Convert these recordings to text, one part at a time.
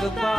Vem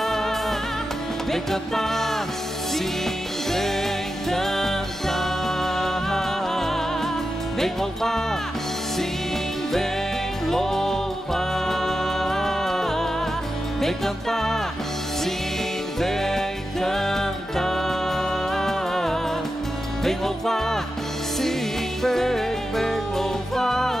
vem, vem louvar.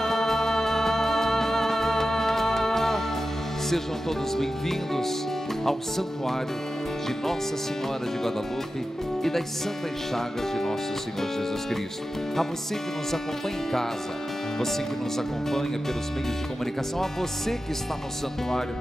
Sejam todos bem-vindos ao Santuário de Nossa Senhora de Guadalupe e das Santas Chagas de Nosso Senhor Jesus Cristo. A você que nos acompanha em casa, você que nos acompanha pelos meios de comunicação, a você que está no santuário,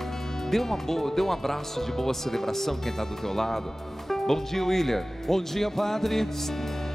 dê uma boa, dê um abraço de boa celebração quem está do teu lado. Bom dia, William. Bom dia, padre.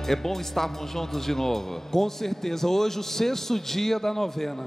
É bom estarmos juntos de novo. Com certeza, hoje o sexto dia da novena.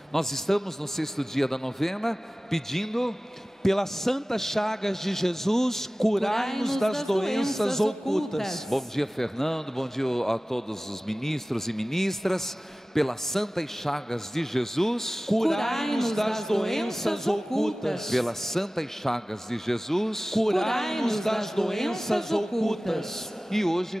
Nós estamos no sexto dia da novena, pedindo Pelas santas chagas de Jesus, curai-nos das, doenças, ocultas. Bom dia, Fernando. Bom dia a todos os ministros e ministras. Pelas santas chagas de Jesus, Curai-nos das doenças ocultas. pelas santas chagas de Jesus, Curai-nos das doenças ocultas. E hoje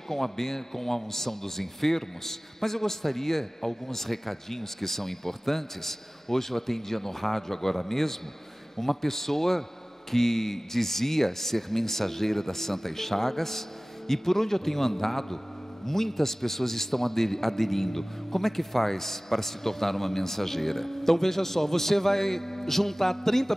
com a, ben- com a unção dos enfermos. Mas eu gostaria alguns recadinhos que são importantes. Hoje eu atendia no rádio agora mesmo uma pessoa que dizia ser mensageira das santas chagas e por onde eu tenho andado muitas pessoas estão aderi- aderindo. Como é que faz para se tornar uma mensageira? Então veja só, você vai juntar 30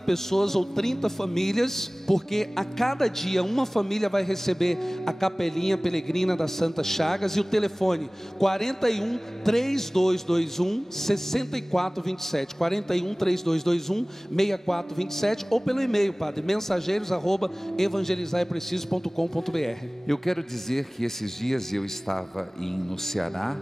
pessoas ou 30 famílias, porque a cada dia uma família vai receber a capelinha peregrina das Santas Chagas e o telefone 41 3221 6427 41 3221 6427 ou pelo e-mail, padre, mensageiros arroba evangelizarpreciso.com.br. Eu quero dizer que esses dias eu estava em, no Ceará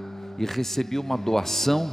e recebi uma doação,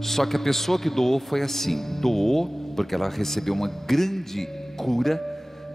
só que a pessoa que doou foi assim: doou porque ela recebeu uma grande cura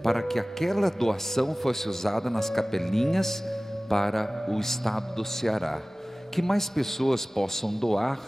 para que aquela doação fosse usada nas capelinhas para o estado do Ceará. Que mais pessoas possam doar,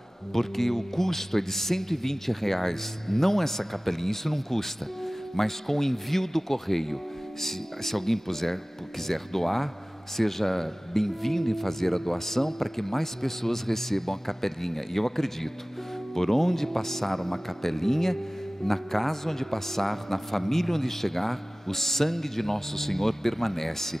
porque o custo é de 120 reais, não essa capelinha, isso não custa, mas com o envio do correio. Se, se alguém puser, quiser doar, seja bem-vindo em fazer a doação para que mais pessoas recebam a capelinha. E eu acredito, por onde passar uma capelinha, na casa onde passar, na família onde chegar, o sangue de nosso Senhor permanece.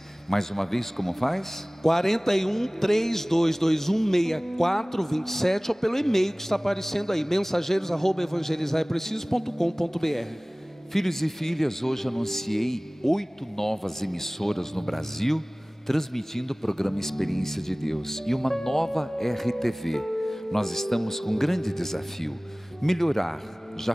Mais uma vez, como faz? 41 3221 6427 ou pelo e-mail que está aparecendo aí, mensageiros arroba evangelizarpreciso.com.br. Filhos e filhas, hoje anunciei oito novas emissoras no Brasil, transmitindo o programa Experiência de Deus e uma nova RTV. Nós estamos com um grande desafio: melhorar. Já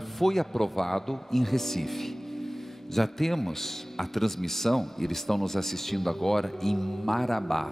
foi aprovado em Recife. Já temos a transmissão, eles estão nos assistindo agora em Marabá.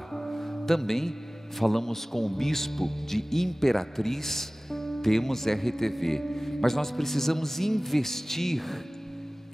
Também falamos com o bispo de Imperatriz, temos RTV, mas nós precisamos investir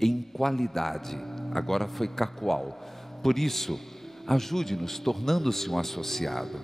em qualidade. Agora foi Cacoal. Por isso, Ajude-nos tornando-se um associado.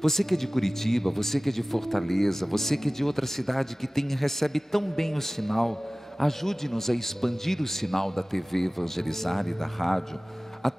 Você que é de Curitiba, você que é de Fortaleza, você que é de outra cidade que tem recebe tão bem o sinal, ajude-nos a expandir o sinal da TV Evangelizar e da rádio,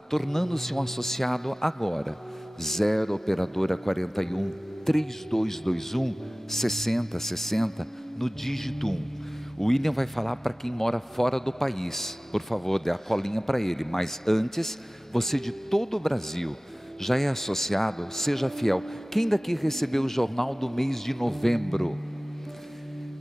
tornando-se um associado agora. 0 operadora 41 3221 6060 no dígito 1. O William vai falar para quem mora fora do país. Por favor, dê a colinha para ele. Mas antes, você de todo o Brasil já é associado, seja fiel. Quem daqui recebeu o jornal do mês de novembro?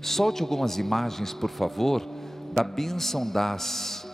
Solte algumas imagens, por favor, da bênção das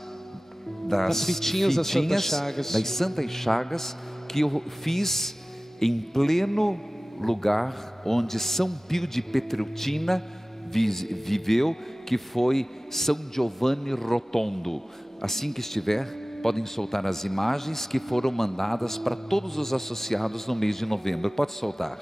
das, fitinhas, das Santas fitinhas Chagas. das Santas Chagas que eu fiz em pleno lugar onde São Pio de Petreutina vi- viveu, que foi São Giovanni Rotondo. Assim que estiver, podem soltar as imagens que foram mandadas para todos os associados no mês de novembro. Pode soltar.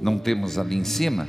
Não temos ali em cima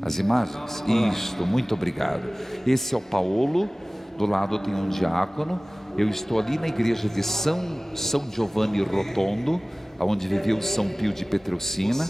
as imagens? Isto, muito obrigado. Esse é o Paulo, do lado tem um diácono. Eu estou ali na igreja de São, São Giovanni Rotondo, onde viveu São Pio de Petreucina.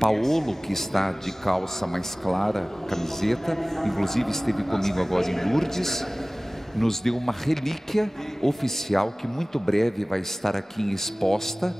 Paulo, que está de calça mais clara, camiseta, inclusive esteve comigo agora em Lourdes, nos deu uma relíquia oficial que muito breve vai estar aqui exposta.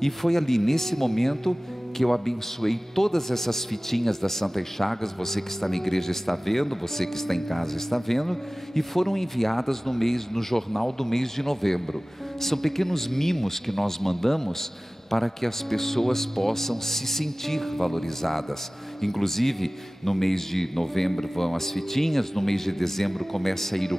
E foi ali, nesse momento, que eu abençoei todas essas fitinhas das Santas Chagas. Você que está na igreja está vendo, você que está em casa está vendo, e foram enviadas no mês, no jornal do mês de novembro. São pequenos mimos que nós mandamos para que as pessoas possam se sentir valorizadas. Inclusive, no mês de novembro vão as fitinhas, no mês de dezembro começa a ir o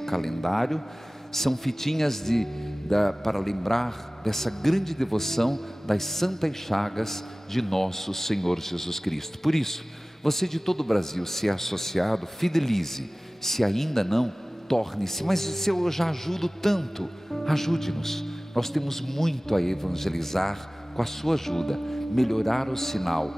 calendário. São fitinhas de, da, para lembrar dessa grande devoção das santas chagas de nosso Senhor Jesus Cristo. Por isso, você de todo o Brasil, se é associado, fidelize. Se ainda não, torne-se. Mas se eu já ajudo tanto, ajude-nos. Nós temos muito a evangelizar com a sua ajuda, melhorar o sinal,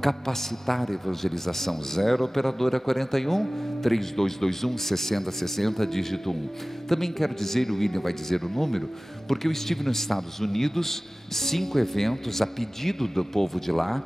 capacitar a evangelização. 0 operadora 41 3221 6060 dígito 1. Também quero dizer, o William vai dizer o número, porque eu estive nos Estados Unidos, cinco eventos a pedido do povo de lá.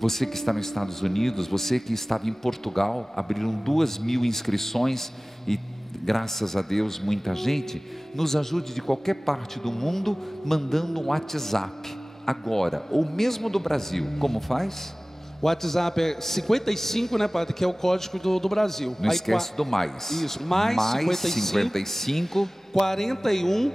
Você que está nos Estados Unidos, você que estava em Portugal, abriram duas mil inscrições e graças a Deus muita gente. Nos ajude de qualquer parte do mundo mandando um WhatsApp agora, ou mesmo do Brasil. Como faz? O WhatsApp é 55, né, padre? Que é o código do, do Brasil. Não Aí, esquece do mais. Isso, mais 55. 55 41,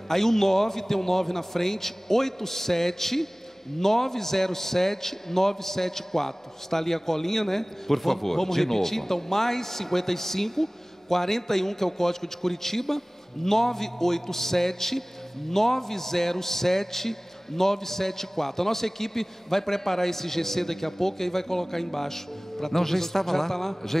aí o 9, tem um 9 na frente, 87 907 974. Está ali a colinha, né? Por favor, Vamos repetir, novo. então, mais 55 41, que é o código de Curitiba, 987 907 974. A nossa equipe vai preparar esse GC daqui a pouco e aí vai colocar embaixo. pra Não, já as- estava já lá, tá lá? Já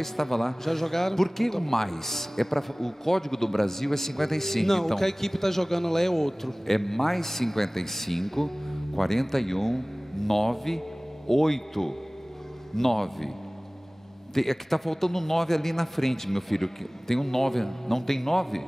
estava lá. Já jogaram? Por que Então o mais? É para o código do Brasil é 55, Não, então o que a equipe está jogando lá é outro. é mais 55 41 9 8 9. Tem- É que está faltando 9 ali na frente, meu filho. que- Tem um 9, não tem 9?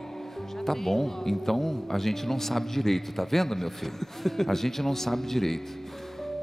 Tá bom, então a gente não sabe direito, tá vendo, meu filho? A gente não sabe direito.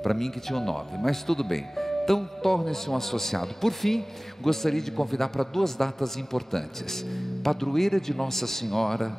Para mim que tinha o 9, mas tudo bem. Então, torne-se um associado. Por fim, gostaria de convidar para duas datas importantes. Padroeira de Nossa Senhora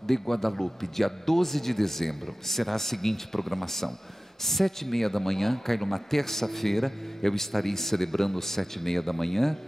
de Guadalupe, dia 12 de dezembro, será a seguinte programação. Sete e meia da manhã, cai numa terça-feira, eu estarei celebrando sete e meia da manhã.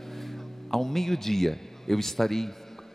Ao meio-dia, eu estarei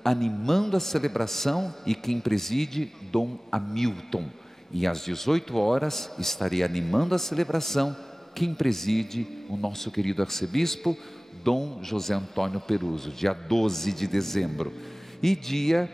animando a celebração e quem preside, Dom Hamilton. E às 18 horas, estarei animando a celebração, quem preside, o nosso querido arcebispo, Dom José Antônio Peruso, dia 12 de dezembro. E dia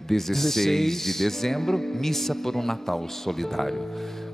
16 de 16. dezembro, missa por um Natal solidário.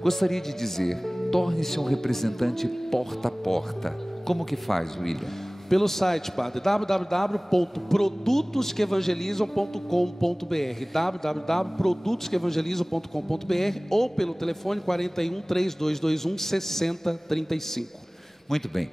Gostaria de dizer, torne-se um representante porta a porta. Como que faz, William? Pelo site, padre, www.produtosquevangelizam.com.br www.produtosquevangelizam.com.br ou pelo telefone 41 3221 6035. Muito bem.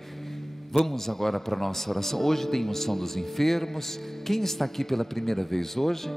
Vamos agora para a nossa oração. Hoje tem unção dos enfermos. Quem está aqui pela primeira vez hoje?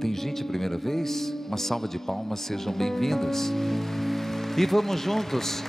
Tem gente a primeira vez? Uma salva de palmas, sejam bem-vindas. E vamos juntos.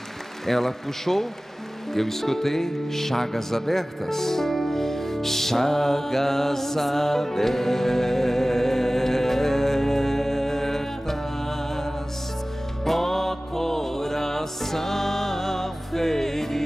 Ela puxou, eu escutei chagas abertas. Chagas abertas, ó coração ferido,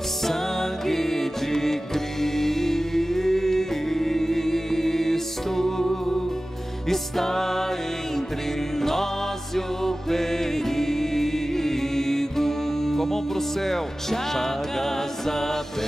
sangue de Cristo está céu, chagas abertas,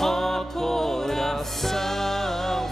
ó coração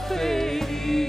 ferido,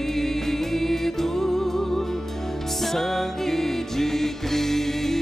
sangue de Cristo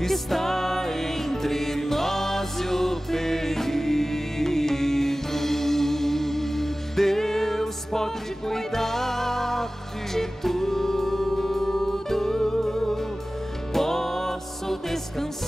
está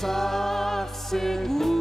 descansar seguro.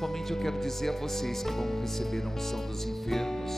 Principalmente eu quero dizer a vocês que vão receber a unção dos enfermos,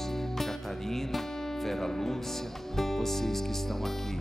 Catarina, Vera Lúcia, vocês que estão aqui.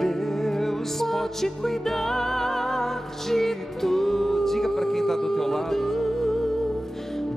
Deus Pode cuidar de tudo. Diga para quem está do teu lado.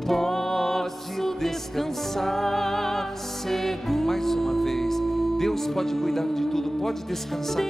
Posso descansar seguro. Mais uma vez, Deus pode cuidar de tudo, pode descansar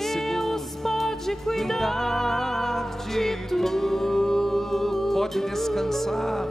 descansar,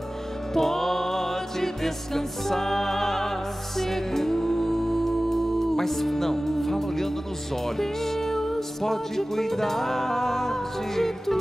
Pode descansar seguro. mas não, fala olhando nos olhos. Deus Pode cuidar de tudo.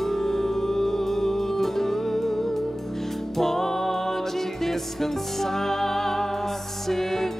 Pode descansar seguro.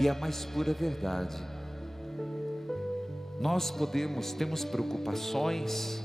E a mais pura verdade. Nós podemos, temos preocupações,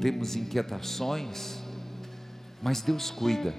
temos inquietações, mas Deus cuida.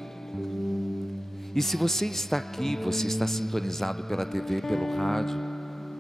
E se você está aqui, você está sintonizado pela TV, pelo rádio,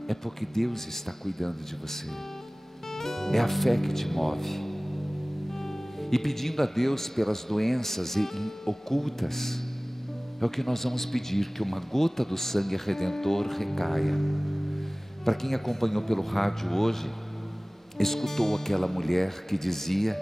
é porque Deus está cuidando de você. É a fé que te move. E pedindo a Deus pelas doenças ocultas, é o que nós vamos pedir: que uma gota do sangue redentor recaia. Para quem acompanhou pelo rádio hoje, escutou aquela mulher que dizia: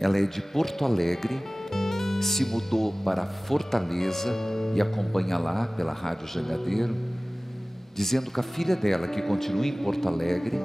ela é de Porto Alegre, se mudou para Fortaleza e acompanha lá pela Rádio Jangadeiro, dizendo que a filha dela, que continua em Porto Alegre,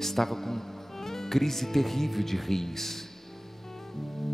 estava com crise terrível de rins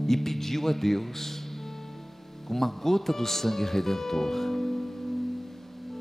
e pediu a Deus uma gota do sangue redentor.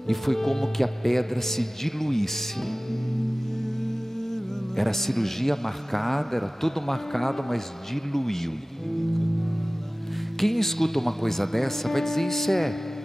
E foi como que a pedra se diluísse. Era cirurgia marcada, era tudo marcado, mas diluiu. Quem escuta uma coisa dessa vai dizer isso é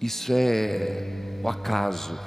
isso é o acaso.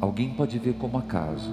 Alguém pode ver como acaso.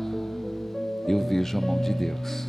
Eu vejo a mão de Deus.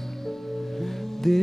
Deus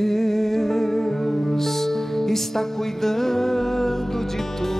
está cuidando de tudo.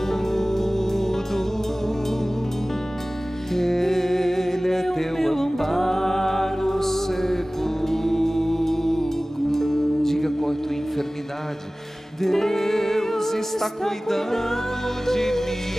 Ele é teu amparo seguro. Diga qual é a tua enfermidade. Deus está cuidando de mim.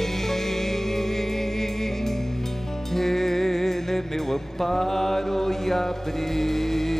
Ele é meu amparo e abrigo.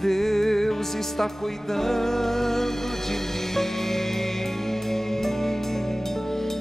Deus está cuidando de mim.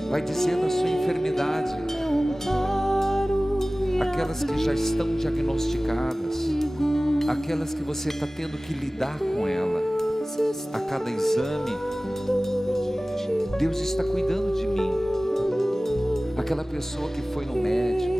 Vai dizendo a sua enfermidade, aquelas que já estão diagnosticadas, aquelas que você está tendo que lidar com ela a cada exame. Deus está cuidando de mim. aquela pessoa que foi no médico,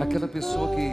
aquela pessoa que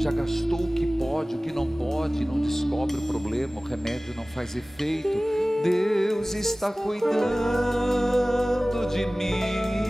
já gastou o que pode, o que não pode, não descobre o problema, o remédio não faz efeito. Deus está cuidando de mim.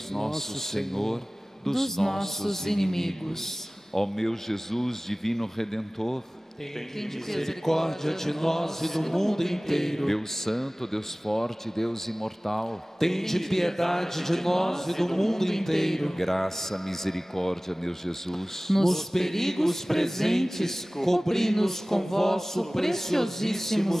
Deus, nosso Senhor, dos, Dos nossos inimigos. Ó meu Jesus, divino redentor, Tende Misericórdia de nós e do mundo inteiro. Deus santo, Deus forte, Deus imortal, Tende piedade de nós e do mundo inteiro. graça, misericórdia, meu Jesus. Nos perigos presentes, cobri-nos com vosso preciosíssimo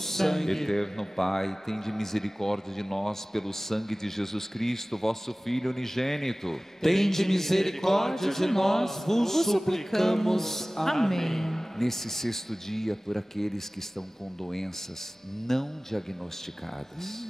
sangue. Eterno Pai, tende misericórdia de nós pelo sangue de Jesus Cristo, vosso Filho unigênito. Tende misericórdia de nós, vos suplicamos. Amém. Nesse sexto dia, por aqueles que estão com doenças não diagnosticadas,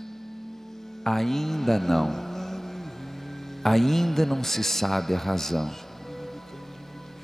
ainda não, ainda não se sabe a razão,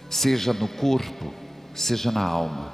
seja no corpo, seja na alma,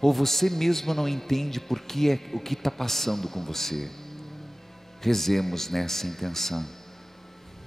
ou você mesmo não entende por que é o que está passando com você. Rezemos nessa intenção.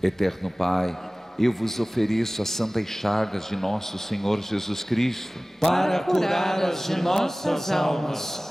Eterno Pai, eu vos ofereço as santas chagas de nosso Senhor Jesus Cristo, Para curar as de nossas almas.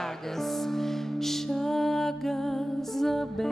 Chagas. Abertas,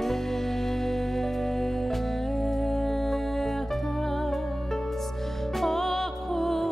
ó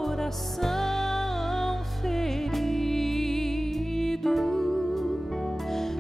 coração ferido,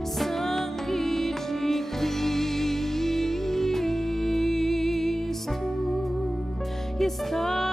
sangue de Cristo está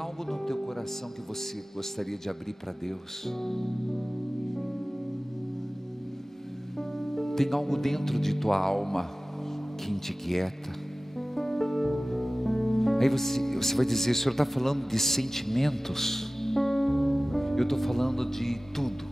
algo no teu coração que você gostaria de abrir para Deus? Tem algo dentro de tua alma que inquieta? Aí você, você vai dizer: o senhor está falando de sentimentos? Eu estou falando de tudo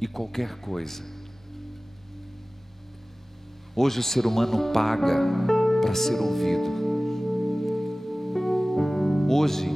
e qualquer coisa. Hoje o ser humano paga para ser ouvido. Hoje,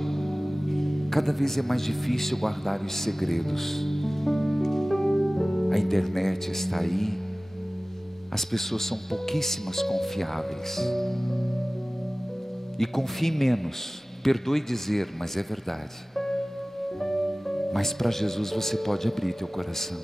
cada vez é mais difícil guardar os segredos. A internet está aí, as pessoas são pouquíssimas confiáveis. E confie menos, perdoe dizer, mas é verdade. Mas para Jesus você pode abrir teu coração.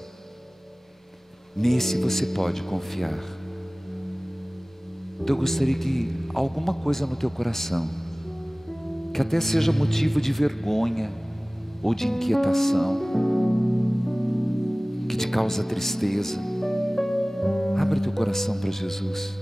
Nesse você pode confiar. Então eu gostaria que alguma coisa no teu coração, que até seja motivo de vergonha ou de inquietação, que te causa tristeza, abre teu coração para Jesus.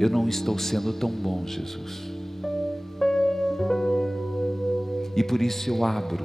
Eu não estou sendo tão bom, Jesus. E por isso eu abro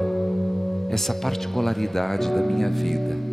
essa particularidade da minha vida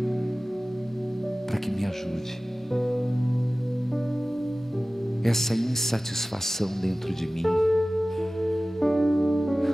Essa insatisfação dentro de mim.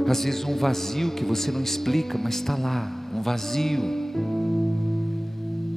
Às vezes um vazio que você não explica, mas está lá, um vazio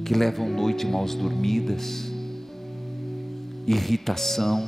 que leva a noite mal dormidas, irritação.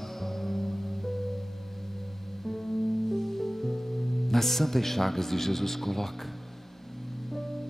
Nas santas chagas de Jesus coloca.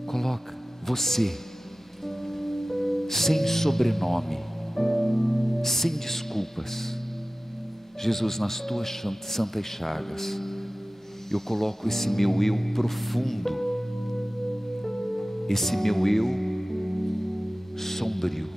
Coloca você, sem sobrenome, sem desculpas. Jesus, nas tuas santas chagas, eu coloco esse meu eu profundo, esse meu eu sombrio.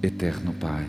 Eterno Pai,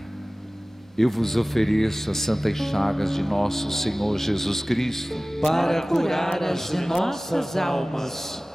eu vos ofereço as santas chagas de nosso Senhor Jesus Cristo para curar as nossas almas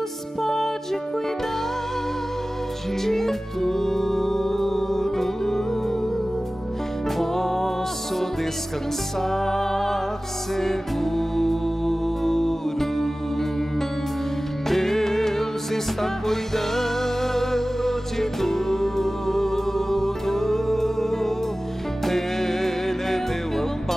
Deus pode cuidar de tudo, posso descansar seguro. Deus está cuidando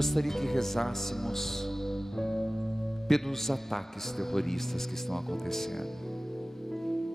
gostaria que rezássemos pelos ataques terroristas que estão acontecendo.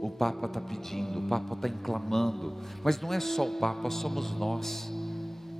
O Papa está pedindo, o Papa está inclamando, mas não é só o Papa, somos nós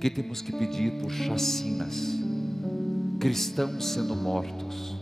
que temos que pedir por chacinas, cristãos sendo mortos,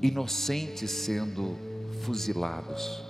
inocentes sendo fuzilados.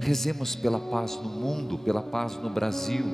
Rezemos pela paz no mundo, pela paz no Brasil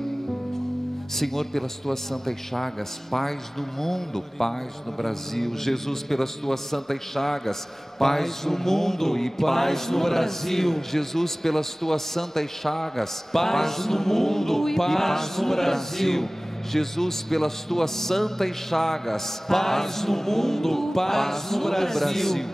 Senhor, pelas tuas santas chagas, paz do mundo, paz no Brasil. Jesus, pelas tuas santas chagas, paz no mundo e paz no Brasil. Jesus, pelas tuas santas chagas, paz no mundo e paz no Brasil. Jesus, pelas tuas santas chagas, paz no mundo, paz no Brasil.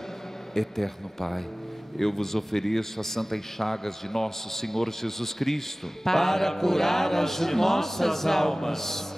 Eterno Pai eu vos ofereço as santas chagas de nosso Senhor Jesus Cristo, para curar as nossas almas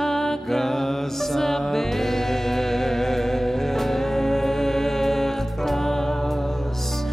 abertas,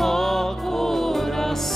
ó coração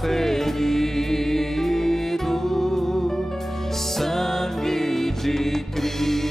ferido, sangue de Cristo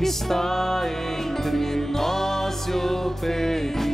está entre nós e o perigo.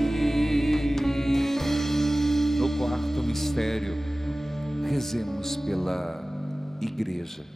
No quarto mistério rezemos pela igreja,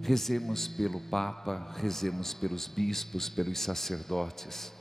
rezemos pelo Papa, rezemos pelos bispos, pelos sacerdotes,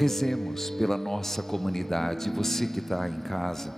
rezemos pela nossa comunidade, você que está em casa,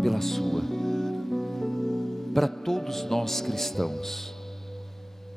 pela sua, para todos nós cristãos,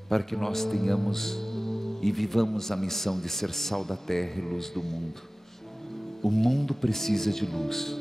para que nós tenhamos e vivamos a missão de ser sal da terra e luz do mundo. O mundo precisa de luz,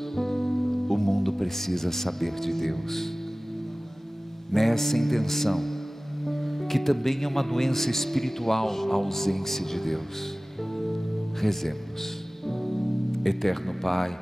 o mundo precisa saber de Deus. Nessa intenção, que também é uma doença espiritual a ausência de Deus. Rezemos. Eterno Pai,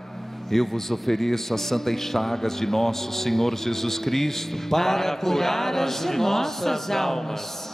eu vos ofereço as santas chagas de nosso Senhor Jesus Cristo, para curar as nossas almas.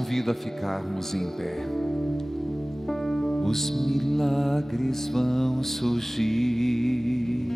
convido a ficarmos em pé. Os milagres vão surgir.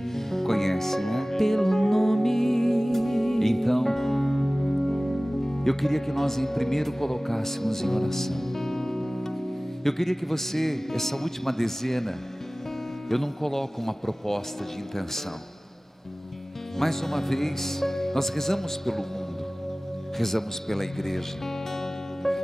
Conhece, né? Pelo nome. Então, eu queria que nós em primeiro colocássemos em oração. Eu queria que você, essa última dezena, eu não coloco uma proposta de intenção. Mais uma vez, nós rezamos pelo mundo, rezamos pela igreja,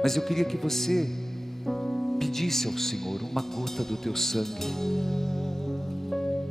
mas eu queria que você pedisse ao Senhor uma gota do teu sangue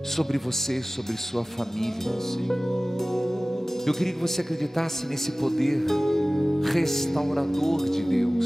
sobre você, sobre sua família. Eu queria que você acreditasse nesse poder restaurador de Deus.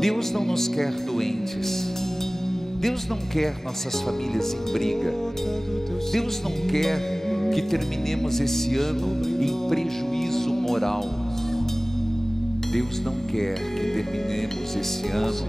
Deus não nos quer doentes. Deus não quer nossas famílias em briga. Deus não quer que terminemos esse ano em prejuízo moral. Deus não quer que terminemos esse ano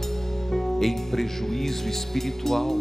em prejuízo espiritual.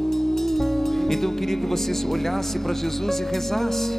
Então eu queria que você olhasse para Jesus e rezasse.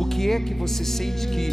O que é que você sente que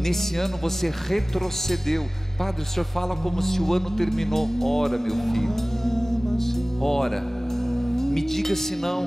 nesse ano você retrocedeu? Padre, o senhor fala como se o ano terminou. Ora, meu filho, ora, me diga se não,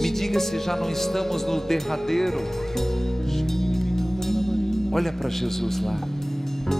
me diga se já não estamos no derradeiro. Olha para Jesus lá,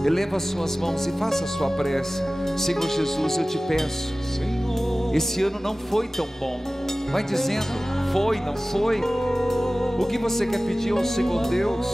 eleva as suas mãos e faça a sua prece. Senhor Jesus, eu te peço, esse ano não foi tão bom. Vai dizendo, foi, não foi. O que você quer pedir ao Senhor Deus?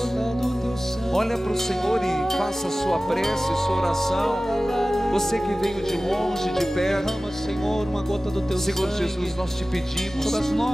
Olha para o Senhor e faça a sua prece, sua oração. Você que veio de longe, de perto, Derrama, Senhor, uma gota do teu Senhor sangue. Jesus, nós te pedimos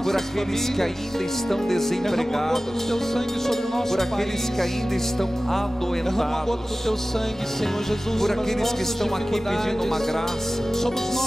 por aqueles que famílias. ainda estão gota desempregados, teu sangue sobre o nosso por país. aqueles que ainda estão gota adoentados, teu sangue, Senhor Jesus, por aqueles que estão aqui pedindo uma graça,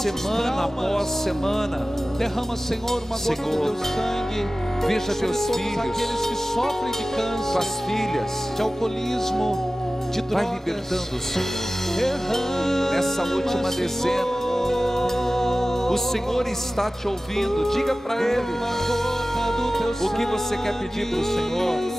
semana traumas. após semana. Derrama, Senhor, uma gota Senhor, do teu sangue. Veja teus filhos, aqueles que sofrem de câncer, tuas filhas, de alcoolismo, de vai drogas. libertando-os Derrama, nessa última dezena. O Senhor está te ouvindo, diga para Ele o que você quer pedir para o Senhor.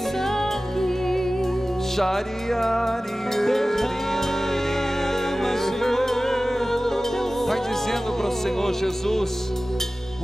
Vai dizendo para o Senhor Jesus,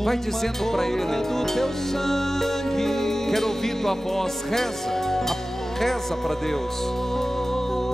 vai dizendo para Ele. Quero ouvir tua voz, reza, reza para Deus.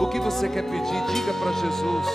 O que você quer pedir, diga para Jesus.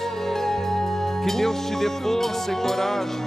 Que Deus te dê força e coragem.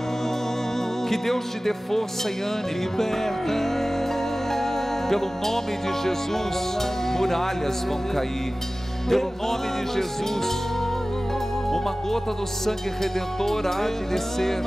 Que Deus te dê força e ânimo. Liberta. Pelo nome de Jesus, muralhas vão cair. Pelo nome de Jesus, uma gota do sangue redentor há de descer.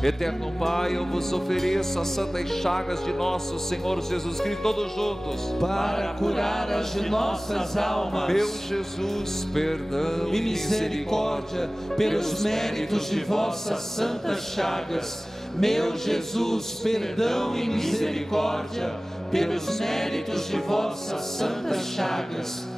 Eterno Pai, eu vos ofereço as santas chagas de nosso Senhor Jesus Cristo, todos juntos. para curar as de nossas almas. Meu Jesus, perdão e misericórdia pelos méritos de vossas santas chagas. Meu Jesus, perdão e misericórdia pelos méritos de vossas santas chagas.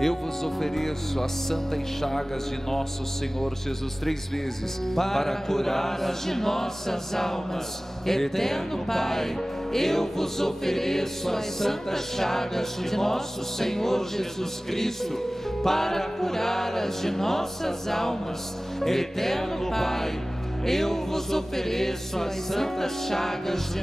eu vos ofereço as santas chagas de nosso Senhor Jesus três vezes para curar as de nossas almas. Eterno Pai, eu vos ofereço as santas chagas de nosso Senhor Jesus Cristo para curar as de nossas almas. Eterno Pai, eu vos ofereço as santas chagas de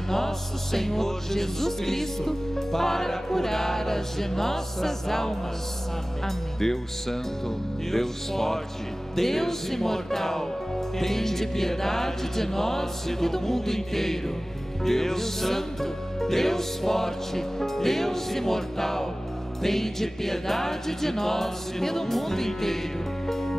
nosso Senhor Jesus Cristo para curar as de nossas almas. Amém. Deus Santo, Deus forte, Deus imortal, tende piedade de nós e do mundo inteiro. Deus Santo, Deus forte, Deus imortal, tende piedade de nós e do mundo inteiro.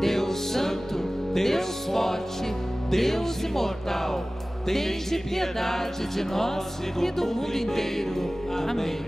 Deus Santo, Deus forte, Deus imortal, tende piedade de nós e do mundo inteiro. Amém.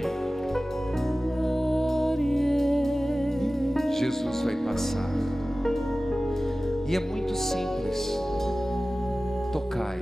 Jesus vai passar. E é muito simples. Tocai.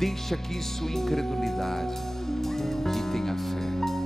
Deixa aqui sua incredulidade. E tenha fé.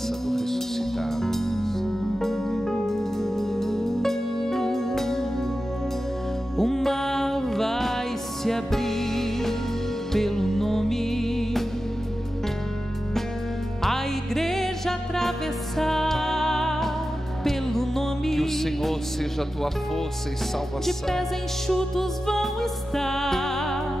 Tua força e de salvação. pés enxutos vão estar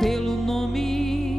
pelo nome,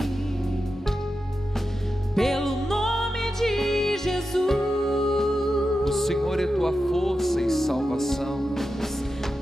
pelo nome de Jesus. O Senhor é tua força e salvação.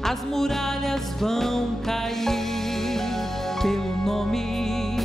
As muralhas vão cair pelo nome.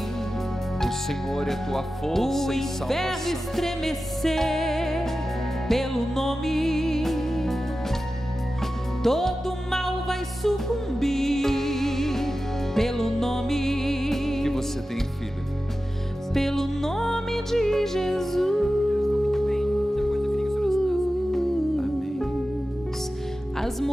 O Senhor é tua força O e inferno salvação. estremecer pelo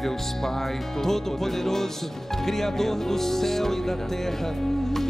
Deus Pai Todo-Poderoso, Criador do céu e da terra,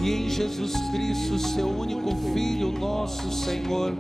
e em Jesus Cristo, seu único Filho, nosso Senhor,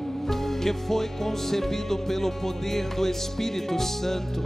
que foi concebido pelo poder do Espírito Santo,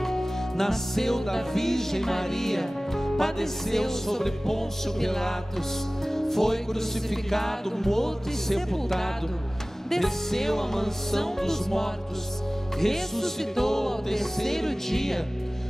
nasceu da Virgem Maria, padeceu sobre Pôncio Pilatos, foi crucificado, morto e sepultado, desceu à mansão dos mortos, ressuscitou ao terceiro dia,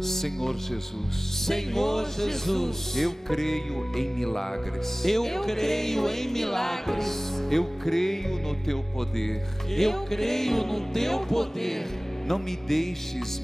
Senhor Jesus, Senhor Jesus, eu creio em milagres. eu creio em milagres, Eu creio no teu poder. eu creio no teu poder. Não me deixes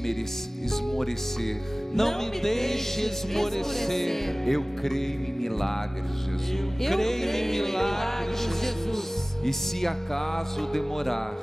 esmorecer. Não me deixe esmorecer. Eu creio em milagres, Jesus. Eu Creio em milagres, Jesus. E se acaso demorar,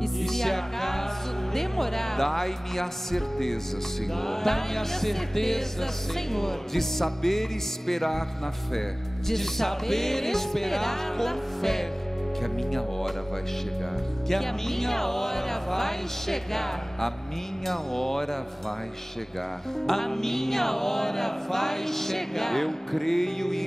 E se, se acaso demorar, dai-me a certeza, Senhor, Dá-me a certeza, Senhor, de saber esperar na fé de, de saber esperar com fé que a minha hora vai chegar. que a minha hora vai chegar. A minha hora vai chegar. A minha hora vai chegar. Eu creio e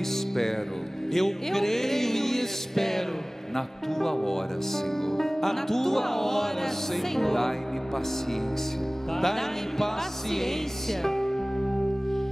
espero Eu creio e espero na tua hora, Senhor. A tua hora, Senhor. Dai-me paciência. Dá-me paciência.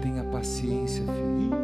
Tenha paciência, filho.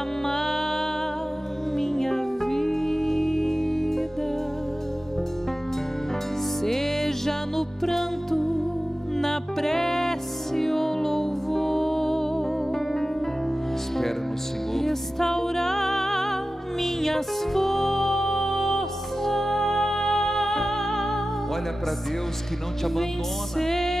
Deus que não te abandona.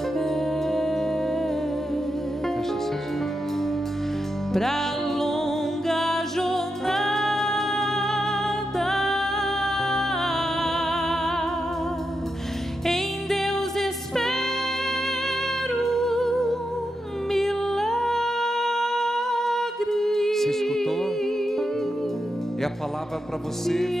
Você.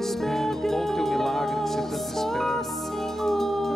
Espera, qual o teu milagre que você tanto espera? Senhor.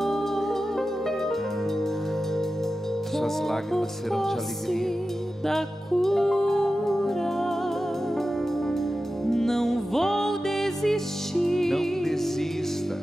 Suas lágrimas serão de alegria. posse Da cura, não vou desistir. Não desista.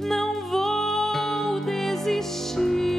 Não vou desistir.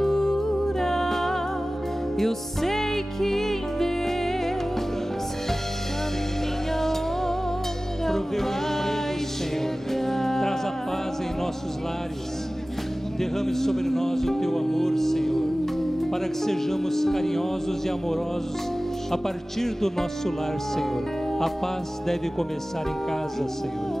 Partir do nosso lar, Senhor. A paz deve começar em casa, Senhor.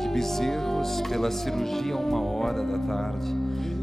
de Bezerros pela cirurgia uma hora da tarde.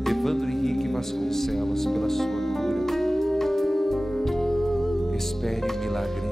Evandro Henrique Vasconcelos pela sua cura. Espere o milagre em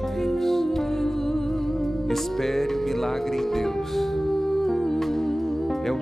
Deus. Espere o milagre em Deus.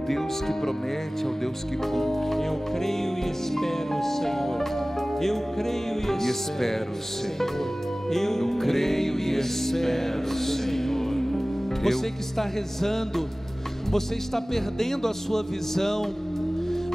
Deus que promete, é o Deus que cumpre. Eu creio e espero, Senhor. Eu creio e E espero, Senhor. Senhor. Eu creio e espero, Senhor. Você que está rezando, você está perdendo a sua visão,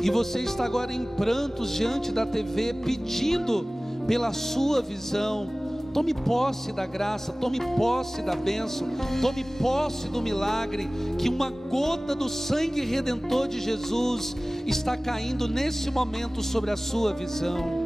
e você está agora em prantos diante da TV, pedindo pela sua visão. Tome posse da graça, tome posse da bênção, tome posse do milagre, que uma gota do sangue redentor de Jesus está caindo nesse momento sobre a sua visão.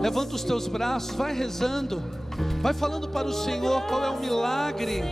Levanta os teus braços, vai rezando, vai falando para o Senhor qual é o milagre,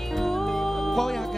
qual é a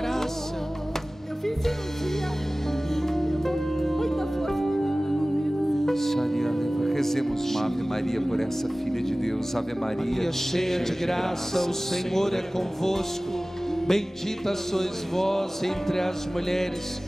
Maria por essa filha de Deus. Ave Maria, Maria, cheia de graça, o Senhor é convosco. Bendita sois vós entre as mulheres,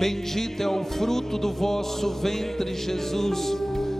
bendito é o fruto do vosso ventre, Jesus.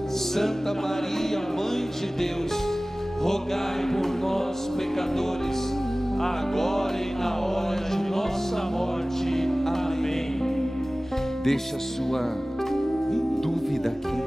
Santa Maria, Mãe de Deus, rogai por nós, pecadores, agora e na hora de nossa morte. Amém. Deixa a sua dúvida aqui.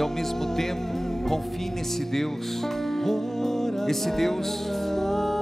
E ao mesmo tempo, confie nesse Deus. Esse Deus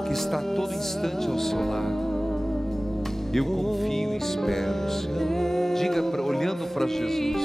que está a todo instante ao seu lado. Eu confio e espero, Senhor. Diga pra, olhando para Jesus.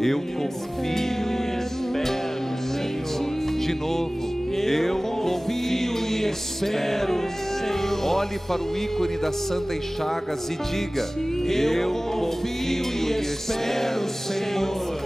Eu confio e espero, Senhor. De novo, eu confio e espero, Senhor. Olhe para o ícone das Santas Chagas e diga: Eu confio e espero, Senhor.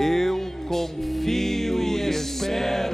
Eu confio e espero,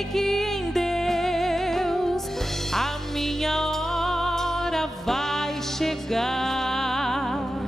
sei que em Deus a minha hora vai chegar.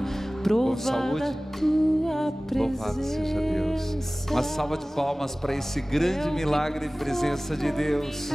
Provada saúde. tua presença. Louvado seja Deus. Uma salva de palmas para esse grande milagre em presença de Deus.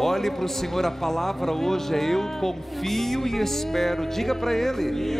Olhe para o Senhor, a palavra hoje é eu confio e espero. Diga para Ele.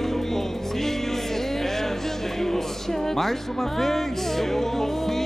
Mais uma vez. Eu confio e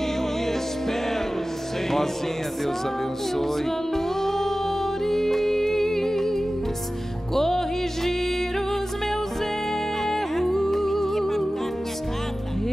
espero, Senhor. Rosinha, Deus abençoe. valores, corrigir os meus erros,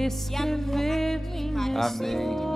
escrever minha Amém.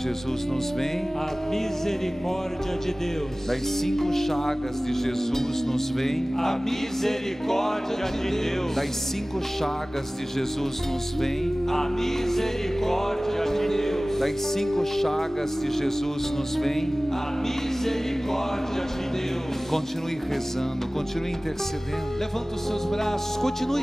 Jesus nos vem. A misericórdia de Deus. Das cinco chagas de Jesus nos vem. A misericórdia de Deus. Das cinco chagas de Jesus nos vem. A misericórdia de Deus. Das cinco chagas de Jesus nos vem. A misericórdia de Deus. Continue rezando, continue intercedendo. Levanta os seus braços, continue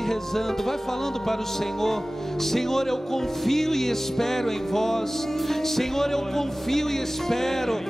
rezando, vai falando para o Senhor. Senhor, eu confio e espero em vós. Senhor, eu confio e espero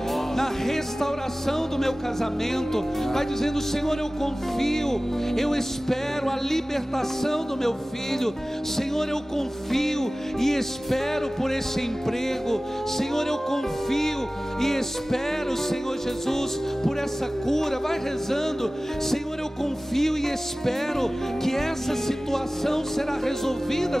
na restauração do meu casamento. Vai dizendo, Senhor, eu confio, eu espero a libertação do meu filho. Senhor, eu confio e espero por esse emprego. Senhor, eu confio e espero, Senhor Jesus, por essa cura. Vai rezando, Senhor, eu confio e espero que essa situação será resolvida,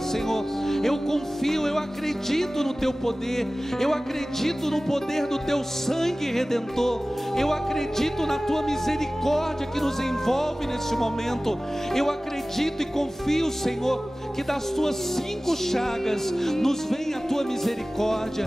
Senhor. Eu confio, eu acredito no teu poder, eu acredito no poder do teu sangue redentor, eu acredito na tua misericórdia que nos envolve neste momento. Eu acredito e confio, Senhor, que das tuas cinco chagas nos vem a tua misericórdia.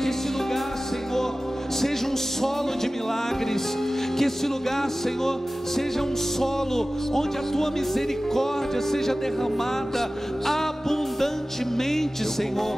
Que esse lugar, Senhor, seja um solo de milagres. Que esse lugar, Senhor, seja um solo onde a tua misericórdia seja derramada abundantemente, Senhor.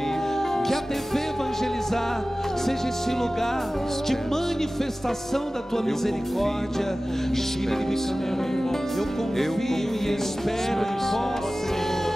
Que a TV evangelizar seja esse lugar de manifestação da tua misericórdia. Eu confio e espero em vós, Senhor.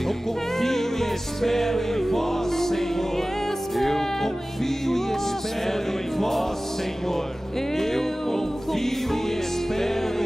Eu confio e espero em vós, Senhor. Eu Confio e espero em vós, Senhor. Eu confio e espero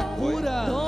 posse da cura.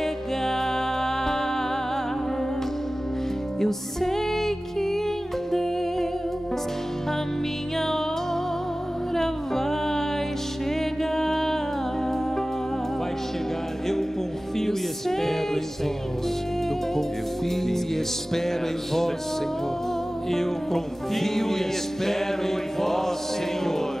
Espero em vós, Senhor. Eu confio e espero em vós, Senhor.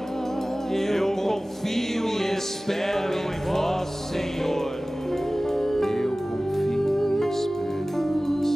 Eu confio e espero em vós, Senhor. Eu confio e espero em vós.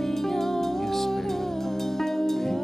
E espero em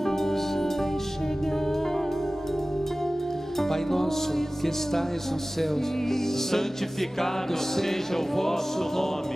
vós. Pai nosso que estais nos céus, Santificado seja o vosso nome.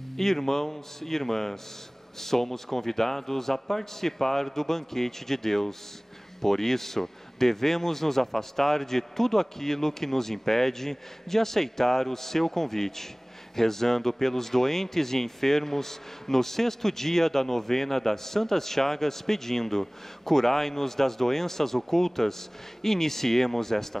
Irmãos e irmãs, somos convidados a participar do banquete de Deus. Por isso, devemos nos afastar de tudo aquilo que nos impede de aceitar o seu convite, rezando pelos doentes e enfermos no sexto dia da novena das Santas Chagas, pedindo: curai-nos das doenças ocultas. Iniciemos esta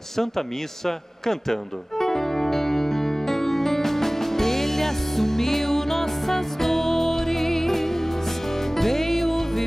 Santa Missa cantando.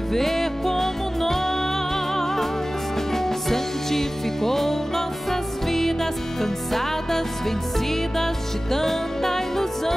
Viver como nós, edificou nossas vidas, cansadas, vencidas de tanta ilusão.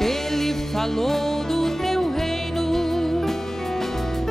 Ele falou do teu reino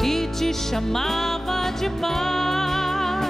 e te chamava de Pai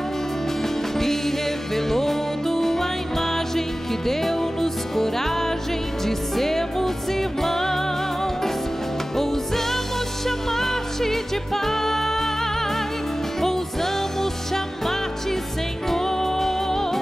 e revelou tua imagem que deu-nos coragem de sermos irmãos. Chamar-te de Pai, ousamos chamar-te Senhor.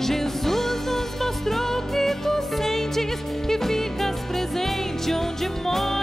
Jesus nos mostrou que tu sentes e ficas presente onde mora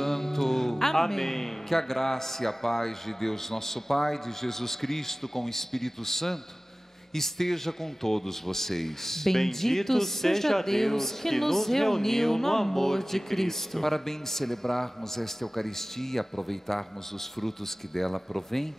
Santo. Amém. Que a graça e a paz de Deus, nosso Pai, de Jesus Cristo com o Espírito Santo, esteja com todos vocês. Bendito seja Deus que nos reuniu no amor de Cristo. Para bem celebrarmos esta Eucaristia e aproveitarmos os frutos que dela provém,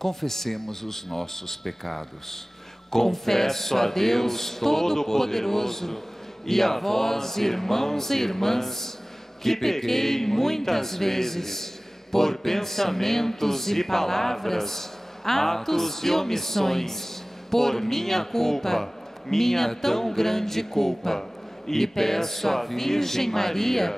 confessemos os nossos pecados. Confesso a Deus Todo-Poderoso e a vós, irmãos e irmãs, que pequei muitas vezes por pensamentos e palavras, atos e omissões, por minha culpa, minha tão grande culpa, e peço à Virgem Maria,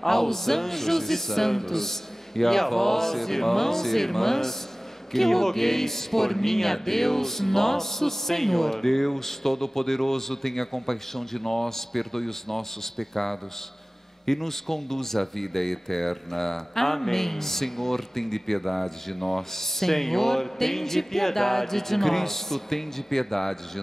aos anjos e santos, e a vós, irmãos e irmãs, que rogueis por mim a Deus, nosso Senhor. Deus Todo-Poderoso, tenha compaixão de nós, perdoe os nossos pecados e nos conduz à vida eterna. Amém. Senhor, tem de piedade de nós. Senhor, tem de piedade de nós. Cristo, tem de piedade de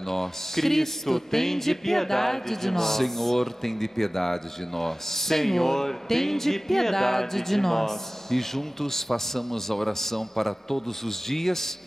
nós. Cristo, tem de piedade de nós. Senhor, tem de piedade de nós. Senhor, tem de piedade de nós. E juntos façamos a oração para todos os dias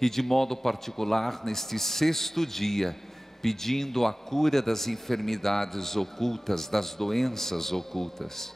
e de modo particular neste sexto dia, pedindo a cura das enfermidades ocultas, das doenças ocultas.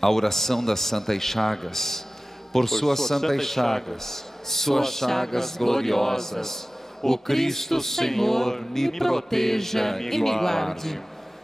A oração das Santas Chagas, por, suas Santas Chagas, suas chagas gloriosas, o Cristo Senhor me proteja e me guarde.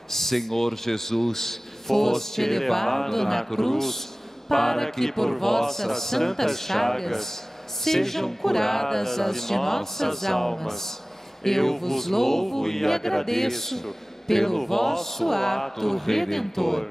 Senhor Jesus, Foste elevado na cruz para que por vossas santas chagas sejam curadas as de nossas almas. Eu vos louvo e agradeço pelo vosso ato redentor.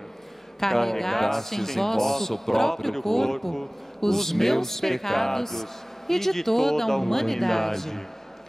Carregastes em vosso próprio corpo os meus pecados e de toda a humanidade.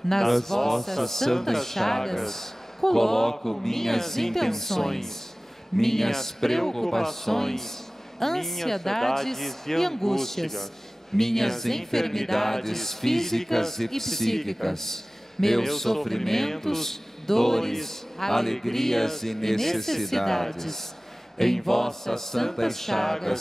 Nas vossas santas chagas coloco minhas intenções, minhas preocupações, ansiedades e angústias, minhas enfermidades físicas e psíquicas, meus sofrimentos, dores, alegrias e necessidades. Em vossas santas chagas,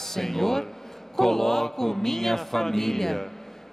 Senhor, coloco minha família.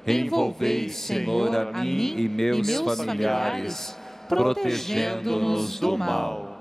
Envolvei, Senhor, a mim e meus familiares, protegendo-nos do mal.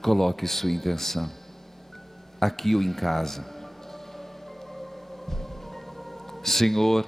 coloque sua intenção, aqui ou em casa. Senhor,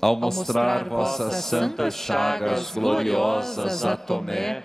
ao mostrar vossas santas chagas gloriosas a Tomé,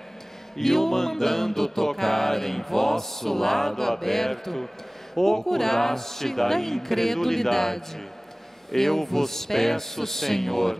e o mandando tocar em vosso lado aberto, o curaste da incredulidade. Eu vos peço, Senhor,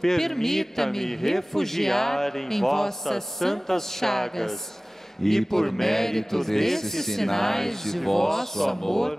permita-me refugiar em vossas santas chagas, e por mérito desses sinais de vosso amor,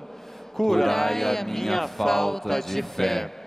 curai a minha falta de fé.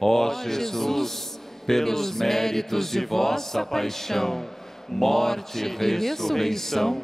Ó Jesus, pelos méritos de vossa paixão, morte e ressurreição,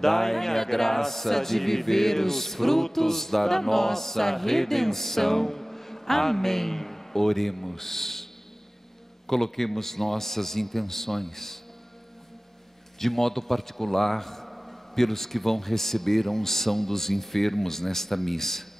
dai-me a graça de viver os frutos da nossa redenção. Amém. Oremos. Coloquemos nossas intenções, de modo particular, pelos que vão receber a unção dos enfermos nesta missa.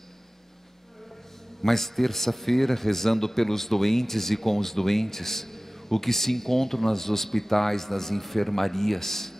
Mas terça-feira, rezando pelos doentes e com os doentes, o que se encontram nos hospitais, nas enfermarias,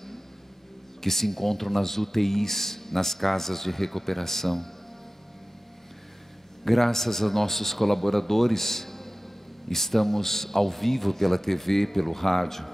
que se encontram nas UTIs, nas casas de recuperação. Graças a nossos colaboradores, estamos ao vivo pela TV, pelo rádio.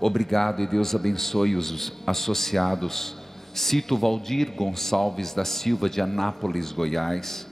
Obrigado e Deus abençoe os associados. Cito Valdir Gonçalves da Silva de Anápolis, Goiás,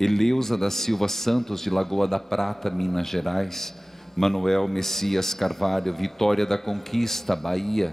Eleusa da Silva Santos de Lagoa da Prata, Minas Gerais, Manuel Messias Carvalho, Vitória da Conquista, Bahia.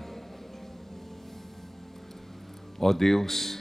Ó Deus,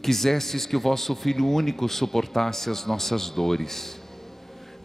quisestes que o vosso Filho único suportasse as nossas dores,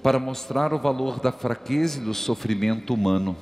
para mostrar o valor da fraqueza e do sofrimento humano.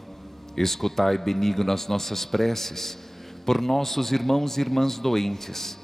Escutai benigno as nossas preces por nossos irmãos e irmãs doentes,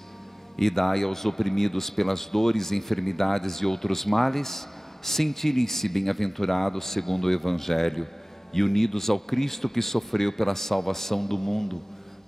e dai aos oprimidos pelas dores, enfermidades e outros males, sentirem-se bem-aventurados segundo o Evangelho e unidos ao Cristo que sofreu pela salvação do mundo,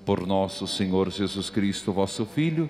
por nosso Senhor Jesus Cristo, vosso Filho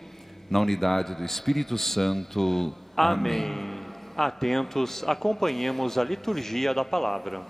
na unidade do Espírito Santo. Amém. Amém. Atentos, acompanhemos a liturgia da palavra.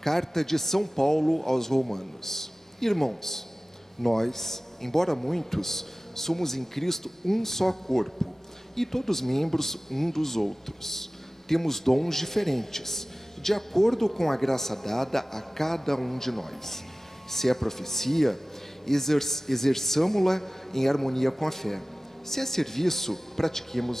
Carta de São Paulo aos Romanos. Irmãos, nós, embora muitos, somos em Cristo um só corpo e todos membros um dos outros. Temos dons diferentes, de acordo com a graça dada a cada um de nós. Se é profecia, exerçamo-la em harmonia com a fé se é serviço, pratiquemos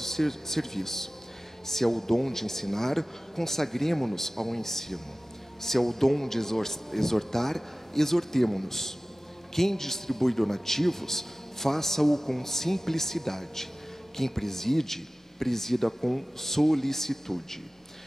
o ser serviço. Se é o dom de ensinar, consagremos-nos ao ensino. Se é o dom de exortar, exortemo-nos. Quem distribui donativos, faça-o com simplicidade. Quem preside, presida com solicitude.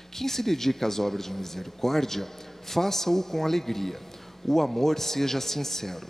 Quem se dedica às obras de misericórdia, faça-o com alegria. O amor seja sincero.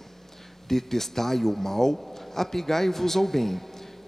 Detestai o mal, apegai-vos ao bem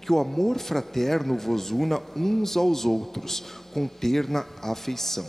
que o amor fraterno vos una uns aos outros com terna afeição,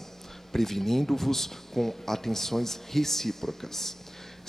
prevenindo-vos com atenções recíprocas.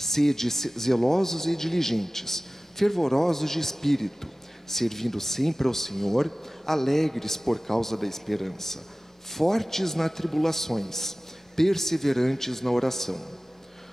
Sede zelosos e diligentes, fervorosos de espírito, servindo sempre ao Senhor, alegres por causa da esperança, fortes nas tribulações, perseverantes na oração.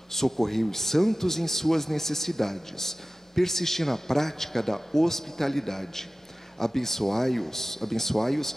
Socorrei os santos em suas necessidades, persisti na prática da hospitalidade abençoai-os, abençoai-os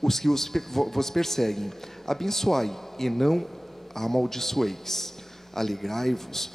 os que os, vos perseguem, abençoai e não amaldiçoeis. Alegrai-vos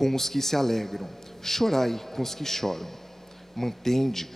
com os que se alegram, chorai com os que choram. Mantende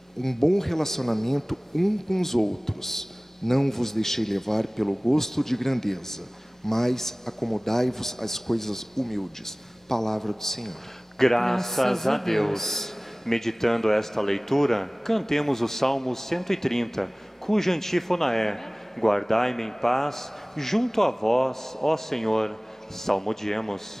um bom relacionamento um com os outros. Não vos deixei levar pelo gosto de grandeza, mas acomodai-vos às coisas humildes. Palavra do Senhor. Graças a Deus. Meditando esta leitura, cantemos o Salmo 130, cuja antífona é: Guardai-me em paz, junto a vós, ó Senhor. Salmodiemos.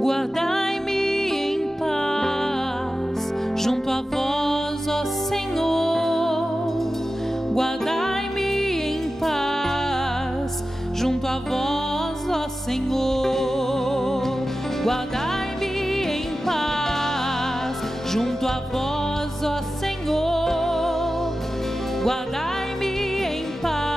Guardai-me em paz, junto a vós, ó Senhor. Guardai-me em paz, junto a vós, ó Senhor.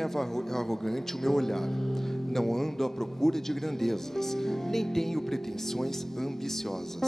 Eleva arrogante o meu olhar. Não ando à procura de grandezas, nem tenho pretensões ambiciosas.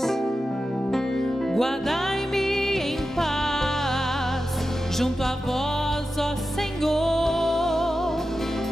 Guardai-me em paz, junto a vós, ó Senhor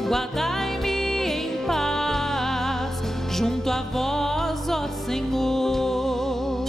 guardai-me em paz junto a vós, ó Senhor.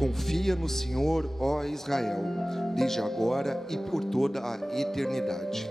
Confia no Senhor, ó Israel, desde agora e por toda a eternidade.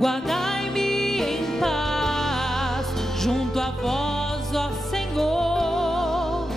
Guardai-me em paz junto a vós, ó Senhor.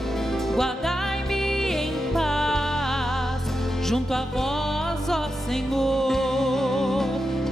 Guardai-me em paz junto a vós, ó Senhor.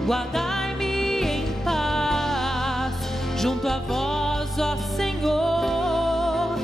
Guardai junto a vós, ó Senhor.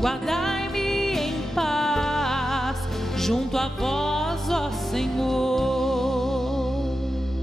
Guardai-me em paz, junto a vós,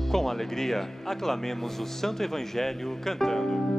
Com alegria, aclamemos o Santo Evangelho cantando.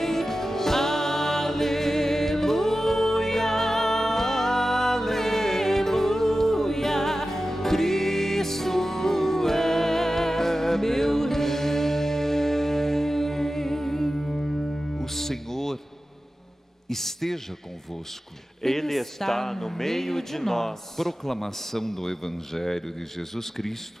Esteja convosco. Ele está no meio de nós. Proclamação do Evangelho de Jesus Cristo,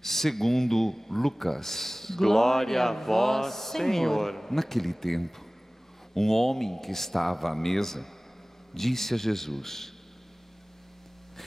segundo Lucas. Glória a vós, Senhor. Naquele tempo, um homem que estava à mesa disse a Jesus: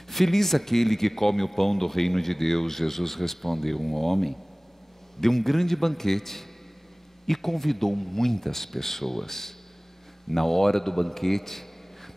Feliz aquele que come o pão do reino de Deus. Jesus respondeu: Um homem deu um grande banquete e convidou muitas pessoas. Na hora do banquete,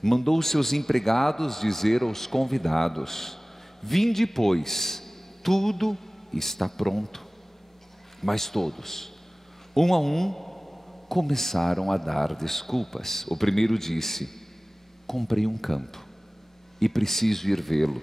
mandou seus empregados dizer aos convidados: Vinde, pois, tudo está pronto. Mas todos, um a um, começaram a dar desculpas. O primeiro disse: Comprei um campo e preciso ir vê-lo.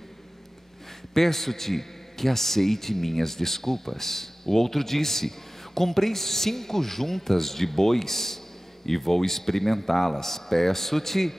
Peço-te que aceite minhas desculpas. O outro disse: Comprei cinco juntas de bois e vou experimentá-las. Peço-te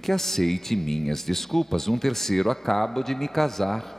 que aceite minhas desculpas. Um terceiro: Acabo de me casar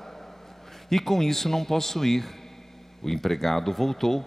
e com isso não posso ir. O empregado voltou,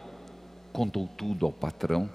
contou tudo ao patrão.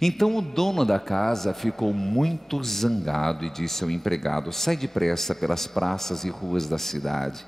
Então o dono da casa ficou muito zangado e disse ao empregado: Sai depressa pelas praças e ruas da cidade,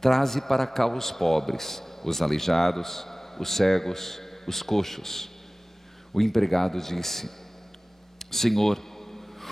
traze para cá os pobres, os aleijados, os cegos, os coxos. O empregado disse: Senhor,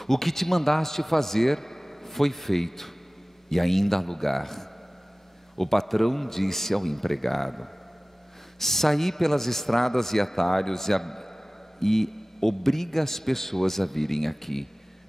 o que te mandaste fazer foi feito, e ainda há lugar. O patrão disse ao empregado: Saí pelas estradas e atalhos e, a, e obriga as pessoas a virem aqui,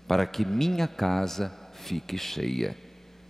para que minha casa fique cheia.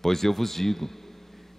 Pois eu vos digo: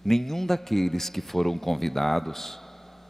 nenhum daqueles que foram convidados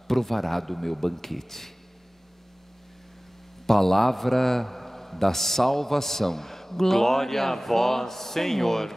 provará do meu banquete. Palavra da salvação. Glória a vós, Senhor.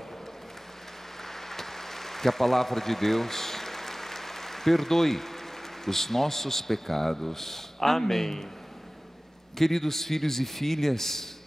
Que a palavra de Deus perdoe os nossos pecados. Amém. Queridos filhos e filhas,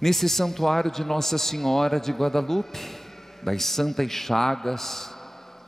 nesse santuário de Nossa Senhora de Guadalupe, das Santas Chagas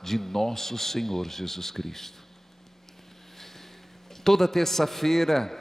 de nosso Senhor Jesus Cristo. Toda terça-feira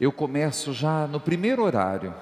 eu começo já no primeiro horário,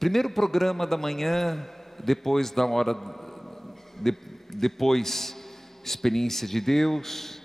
primeiro programa da manhã, depois da hora, de, depois experiência de Deus,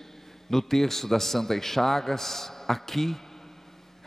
no terço das Santas Chagas, aqui,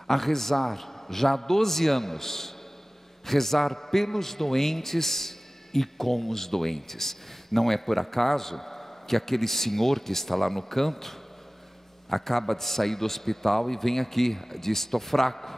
a rezar, já há 12 anos, rezar pelos doentes e com os doentes. Não é por acaso que aquele senhor que está lá no canto acaba de sair do hospital e vem aqui, diz: Estou fraco.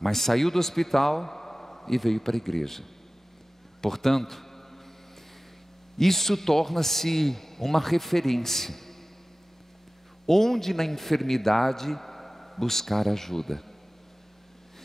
Mas saiu do hospital e veio para a igreja. Portanto, isso torna-se uma referência. Onde na enfermidade buscar ajuda?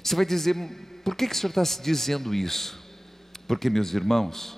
Você vai dizer, por que, que o senhor está dizendo isso? Porque, meus irmãos,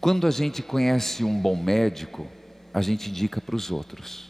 quando a gente conhece um bom médico, a gente indica para os outros.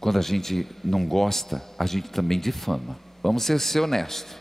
Quando a gente não gosta, a gente também difama. Vamos ser, ser honestos.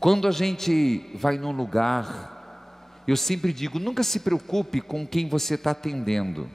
Quando a gente vai num lugar, eu sempre digo: nunca se preocupe com quem você está atendendo,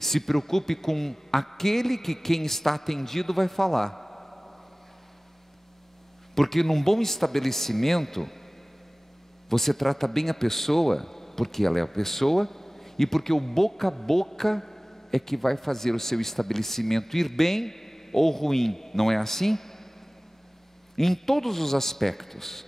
se preocupe com aquele que quem está atendido vai falar. Porque num bom estabelecimento, você trata bem a pessoa, porque ela é a pessoa, e porque o boca a boca é que vai fazer o seu estabelecimento ir bem ou ruim, não é assim? em todos os aspectos.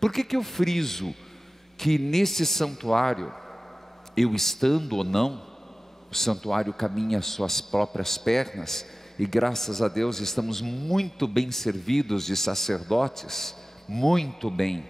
Por que, que eu friso que nesse santuário, eu estando ou não, o santuário caminha as suas próprias pernas, e graças a Deus estamos muito bem servidos de sacerdotes, muito bem,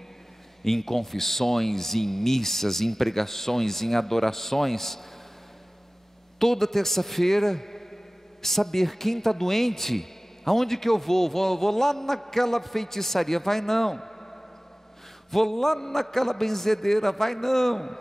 em confissões, em missas, em pregações, em adorações. Toda terça-feira, saber quem está doente, Aonde que eu vou? vou? Vou lá naquela feitiçaria, vai não. Vou lá naquela benzedeira, vai não.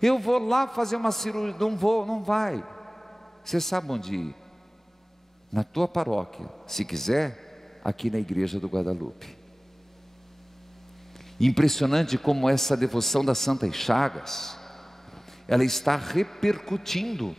Eu vou lá fazer uma cirurgia, não vou, não vai. Você sabe onde ir? Na tua paróquia, se quiser, aqui na igreja do Guadalupe. Impressionante como essa devoção das Santas Chagas, ela está repercutindo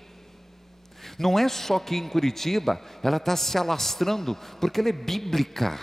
Não é só que em Curitiba ela está se alastrando, porque ela é bíblica.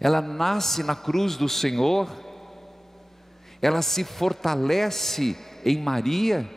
Ela nasce na cruz do Senhor, ela se fortalece em Maria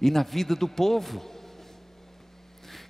e na vida do povo.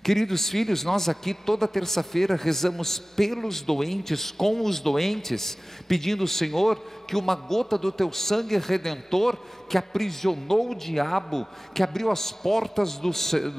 Queridos filhos, nós aqui toda terça-feira rezamos pelos doentes, com os doentes, pedindo ao Senhor que uma gota do teu sangue redentor, que aprisionou o diabo, que abriu as portas do,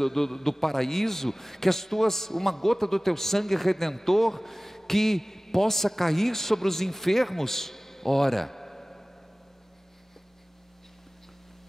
do, do paraíso, que as tuas, uma gota do teu sangue redentor, que possa cair sobre os enfermos. Ora,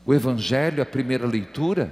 o Evangelho, a primeira leitura,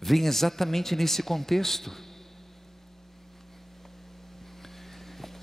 vem exatamente nesse contexto.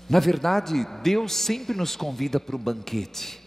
Na verdade, Deus sempre nos convida para o banquete.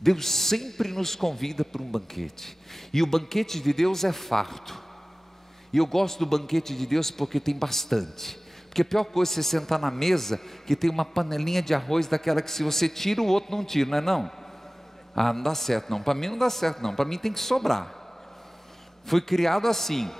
Deus sempre nos convida para um banquete. E o banquete de Deus é farto. E eu gosto do banquete de Deus porque tem bastante. Porque a pior coisa é você sentar na mesa que tem uma panelinha de arroz daquela que se você tira, o outro não tira, não é não? Ah, não dá certo não. Para mim não dá certo não. Para mim tem que sobrar. Fui criado assim,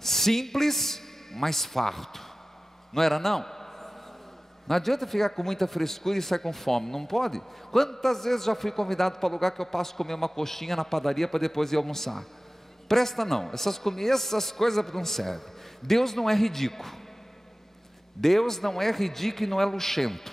simples, mas farto. Não era não? Não adianta ficar com muita frescura e sair com fome, não pode? Quantas vezes já fui convidado para lugar que eu passo comer uma coxinha na padaria para depois ir almoçar? Presta não, essas, essas coisas não servem. Deus não é ridículo. Deus não é ridículo e não é luxento.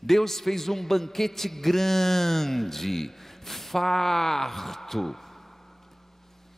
Deus fez um banquete grande, farto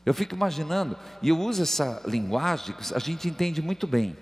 eu fico imaginando, e eu uso essa linguagem que a gente entende muito bem,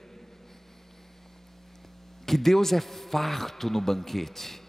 que Deus é farto no banquete,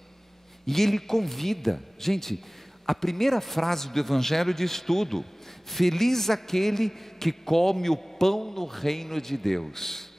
e Ele convida, gente, a primeira frase do Evangelho diz tudo: Feliz aquele que come o pão no reino de Deus.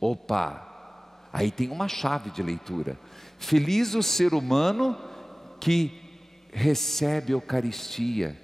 Opa, aí tem uma chave de leitura. Feliz o ser humano que recebe a Eucaristia.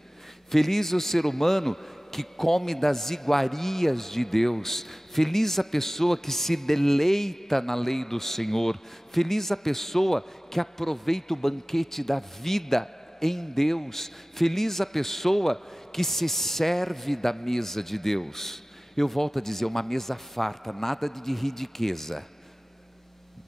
Feliz o ser humano que come das iguarias de Deus. Feliz a pessoa que se deleita na lei do Senhor. Feliz a pessoa que aproveita o banquete da vida em Deus. Feliz a pessoa que se serve da mesa de Deus. Eu volto a dizer, uma mesa farta, nada de riqueza.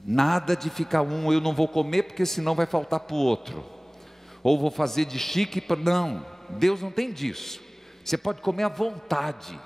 Nada de ficar um, eu não vou comer porque senão vai faltar para o outro. Ou vou fazer de chique. Não, Deus não tem disso. Você pode comer à vontade,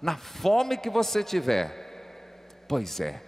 na fome que você tiver. Pois é,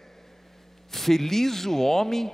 feliz o homem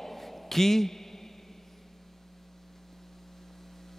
que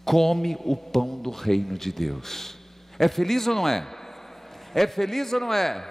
come o pão do reino de Deus. É feliz ou não é? É feliz ou não é?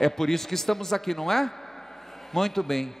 É por isso que estamos aqui, não é? Muito bem.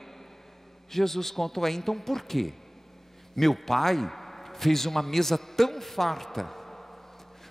Jesus contou aí, então por quê? Meu pai fez uma mesa tão farta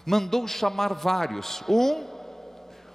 mandou chamar vários. Um,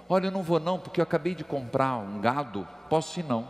olha, eu não vou não, porque eu acabei de comprar um gado, posso ir não.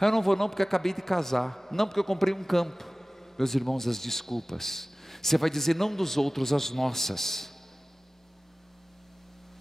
Ah, eu não vou não, porque acabei de casar. Não, porque eu comprei um campo. Meus irmãos, as desculpas. Você vai dizer não dos outros, as nossas.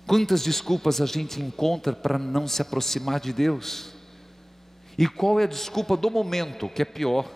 Quantas desculpas a gente encontra para não se aproximar de Deus? E qual é a desculpa do momento, que é pior?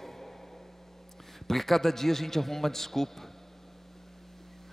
Porque cada dia a gente arruma uma desculpa.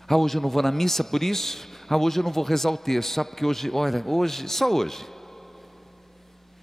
Ah, hoje eu não vou na missa por isso. Ah, hoje eu não vou rezar o texto, sabe? Porque hoje, olha, hoje, só hoje.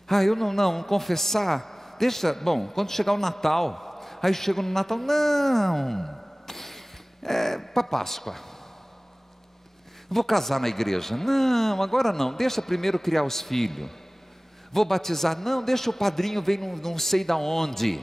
Ah, eu não, não, confessar. Deixa, bom, quando chegar o Natal, aí chego no Natal, não, é para Páscoa. Vou casar na igreja, não, agora não, deixa primeiro criar os filhos. Vou batizar, não, deixa o padrinho vir não, não sei da onde.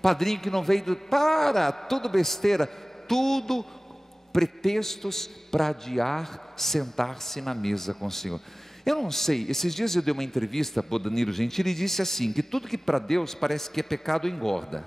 Padrinho que não veio do. Para, tudo besteira, tudo pretextos para adiar sentar-se na mesa com o Senhor. Eu não sei, esses dias eu dei uma entrevista para o Danilo Gentili e disse assim: que tudo que para Deus parece que é pecado engorda.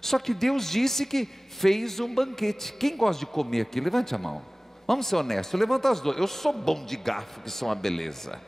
Só que Deus disse que fez um banquete. Quem gosta de comer aqui? Levante a mão. Vamos ser honestos, levanta as duas. Eu sou bom de garfo, que são uma beleza.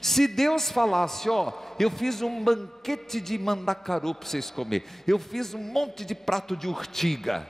Se Deus falasse, ó, eu fiz um banquete de mandacaru para vocês comer, eu fiz um monte de prato de urtiga,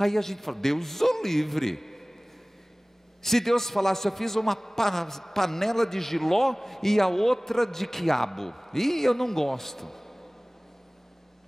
Aí a gente fala, Deus o livre. Se Deus falasse, eu fiz uma panela de giló e a outra de quiabo. E eu não gosto.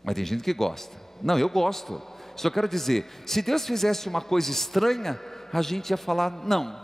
Mas tem gente que gosta. Não, eu gosto. Só quero dizer, se Deus fizesse uma coisa estranha, a gente ia falar não,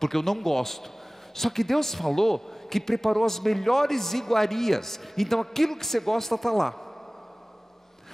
porque eu não gosto. Só que Deus falou que preparou as melhores iguarias. Então aquilo que você gosta está lá.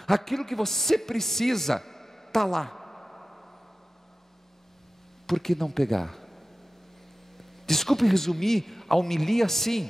Aquilo que você precisa está lá. Por que não pegar? Desculpe resumir a homilia assim,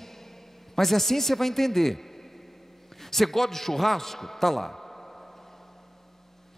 mas é assim você vai entender. Você gosta de churrasco? Está lá.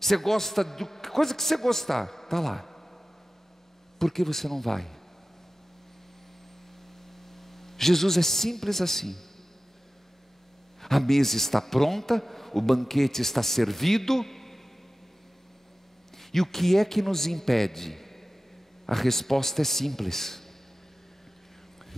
Você gosta de coisa que você gostar? Está lá. Por que você não vai? Jesus é simples assim. A mesa está pronta, o banquete está servido. E o que é que nos impede? A resposta é simples.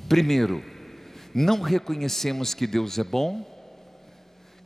Primeiro, não reconhecemos que Deus é bom,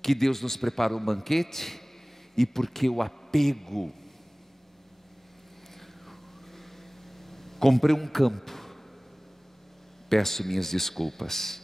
que Deus nos preparou um banquete, e porque o apego. Comprei um campo, peço minhas desculpas.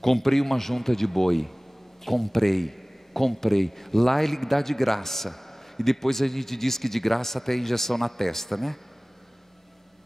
Comprei uma junta de boi, comprei, comprei. Lá ele dá de graça, e depois a gente diz que de graça até injeção na testa, né?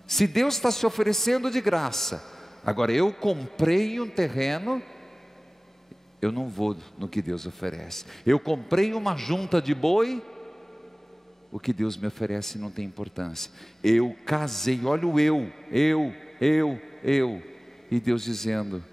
Se Deus está se oferecendo de graça, agora eu comprei um terreno, eu não vou no que Deus oferece. Eu comprei uma junta de boi, o que Deus me oferece não tem importância. Eu casei, olha o eu, eu, eu, eu, e Deus dizendo: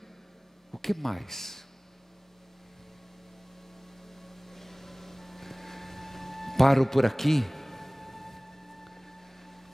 o que mais? Paro por aqui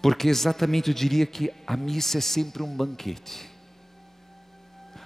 porque exatamente eu diria que a missa é sempre um banquete.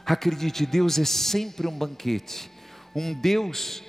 Acredite, Deus é sempre um banquete, um Deus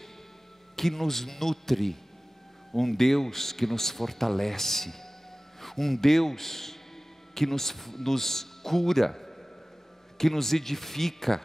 que nos nutre, um Deus que nos fortalece, um Deus que nos, nos cura, que nos edifica.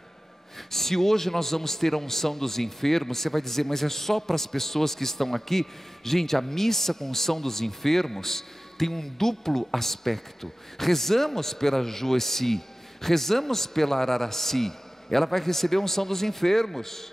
Se hoje nós vamos ter a unção dos enfermos, você vai dizer, mas é só para as pessoas que estão aqui? Gente, a missa com unção dos enfermos tem um duplo aspecto. Rezamos pela Joeci, rezamos pela Araraci, ela vai receber a unção dos enfermos,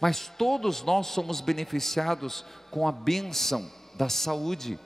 mas todos nós somos beneficiados com a bênção da saúde.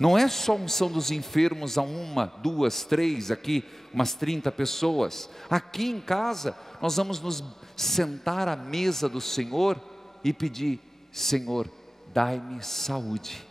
Não é só unção dos enfermos a uma, duas, três, aqui, umas 30 pessoas. Aqui em casa, nós vamos nos sentar à mesa do Senhor e pedir: Senhor, dai-me saúde.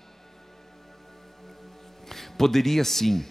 Poderia sim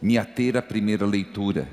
me ater à primeira leitura,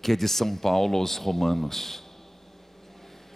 que é de São Paulo aos Romanos.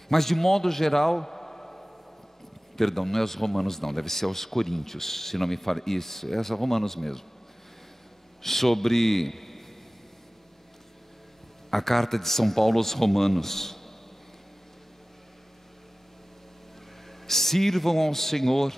Mas de modo geral, perdão, não é aos Romanos não, deve ser aos Coríntios, se não me fala, isso, é aos Romanos mesmo. Sobre a carta de São Paulo aos Romanos. Sirvam ao Senhor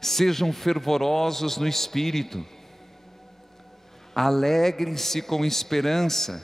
sejam fervorosos no espírito, alegrem-se com esperança,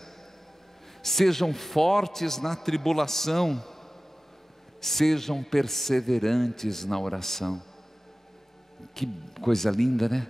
sejam fortes na tribulação, sejam perseverantes na oração. Que coisa linda, né?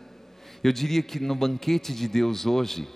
Eu diria que no banquete de Deus hoje,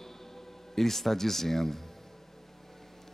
Ele está dizendo: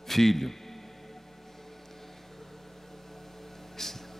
Filho,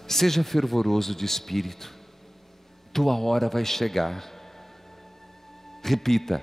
seja fervoroso de espírito, tua hora vai chegar. Repita: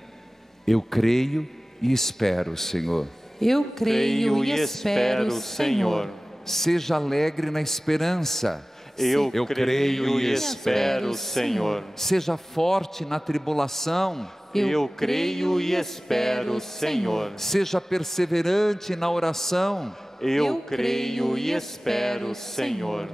Eu creio e espero, Senhor. Eu creio, e espero, Senhor. Seja alegre na esperança. Eu, Eu creio e espero, Senhor. Seja forte na tribulação. Eu creio e espero, Senhor. Seja perseverante na oração. Eu creio e espero, Senhor.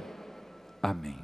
Amém.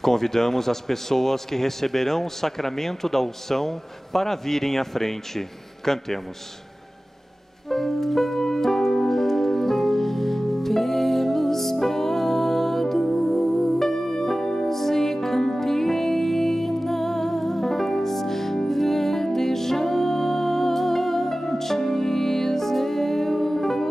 Convidamos as pessoas que receberão o sacramento da unção para virem à frente. Cantemos.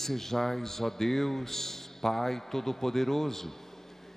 Sejais, ó Deus, Pai Todo-Poderoso,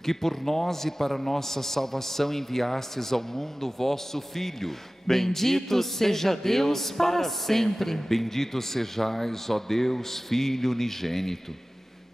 que por nós e para nossa salvação enviastes ao mundo vosso Filho. Bendito seja Deus para sempre. Bendito sejais, ó Deus, Filho unigênito,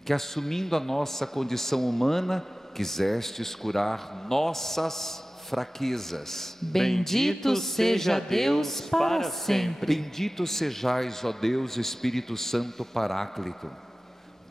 que assumindo a nossa condição humana, quisestes curar nossas fraquezas. Bendito seja Deus para sempre. Bendito sejais, ó Deus Espírito Santo Paráclito,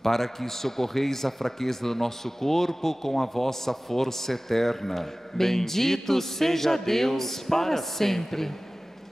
para que socorreis a fraqueza do nosso corpo com a vossa força eterna. Bendito seja Deus para sempre.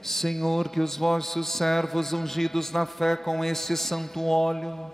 Senhor, que os vossos servos ungidos na fé com este santo óleo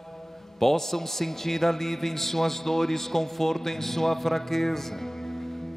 possam sentir alívio em suas dores, conforto em sua fraqueza.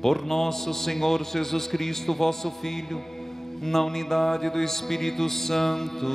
Por nosso Senhor Jesus Cristo, vosso Filho, na unidade do Espírito Santo.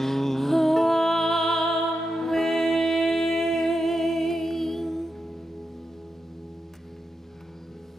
Amém.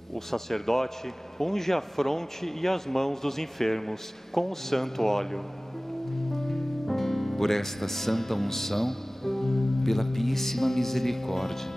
O sacerdote unge a fronte e as mãos dos enfermos com o santo óleo. Por esta santa unção, pela píssima misericórdia,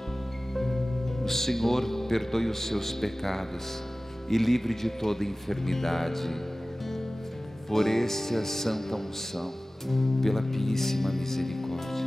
o Senhor perdoe os seus pecados e livre de toda enfermidade. Por esta santa unção, pela píssima misericórdia,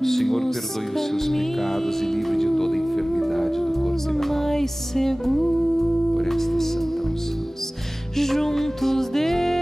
o Senhor perdoe os seus pecados e livre de toda enfermidade do corpo mais seguros Por esta santa unção. juntos dele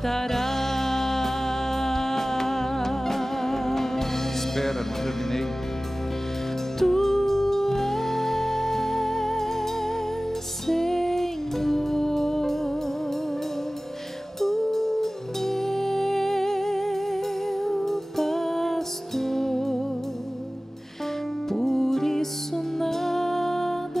Nada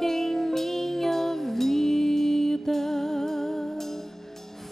em minha vida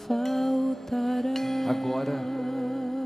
faltará. Agora,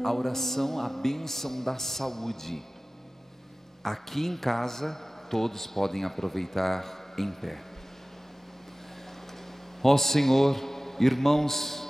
a oração, a bênção da saúde. Aqui em casa, todos podem aproveitar em pé. Ó Senhor, irmãos,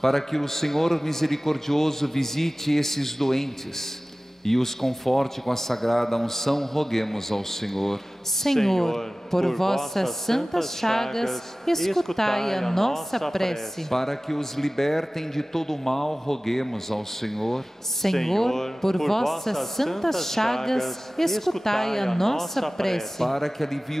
para que o Senhor misericordioso visite esses doentes e os conforte com a sagrada unção, roguemos ao Senhor. Senhor, por vossas santas chagas, escutai a nossa prece. Para que os libertem de todo o mal, roguemos ao Senhor. Senhor, por vossas santas chagas, escutai a nossa prece. Para que alivie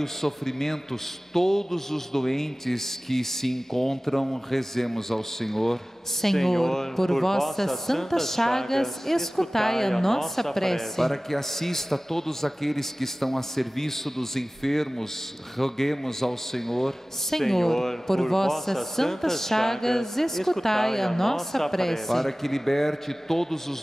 os sofrimentos todos os doentes que se encontram, rezemos ao Senhor. Senhor, por vossas santas chagas, escutai a nossa prece. Para que assista todos aqueles que estão a serviço serviço dos enfermos, roguemos ao Senhor. Senhor, por vossas santas chagas, escutai a nossa prece. Para que liberte todos os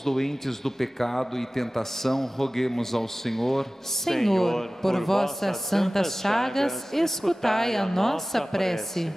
doentes do pecado e tentação, roguemos ao Senhor. Senhor, por vossas santas chagas, escutai a nossa prece.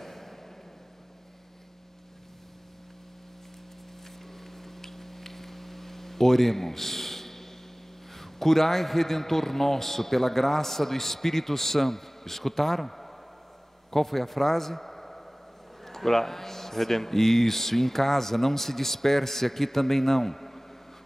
Oremos. Curai, Redentor nosso, pela graça do Espírito Santo. Escutaram? Qual foi a frase? Curai, Redentor. Isso, em casa, não se disperse, aqui também não.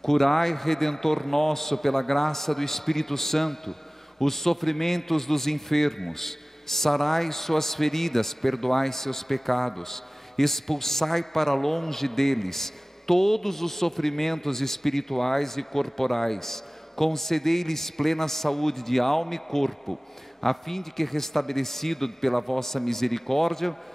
Curai, Redentor nosso, pela graça do Espírito Santo, os sofrimentos dos enfermos, sarai suas feridas, perdoai seus pecados, expulsai para longe deles todos os sofrimentos espirituais e corporais, concedei-lhes plena saúde de alma e corpo, a fim de que, restabelecido pela vossa misericórdia,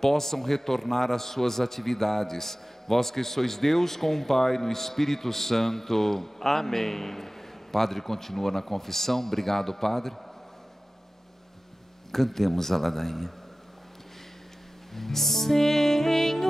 possam retornar às suas atividades. Vós que sois Deus com o Pai no Espírito Santo. Amém. Padre continua na confissão. Obrigado, Padre. Cantemos a ladainha. Senhor,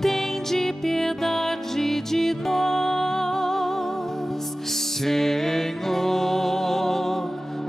tem de piedade de nós. Senhor,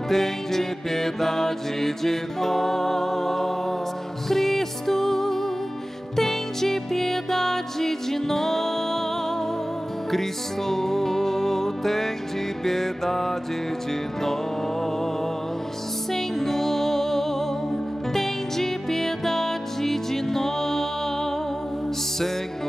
tem de piedade de nós. Cristo, tem de piedade de nós. Cristo, tem de piedade de nós. Senhor, tem de piedade de nós. Senhor,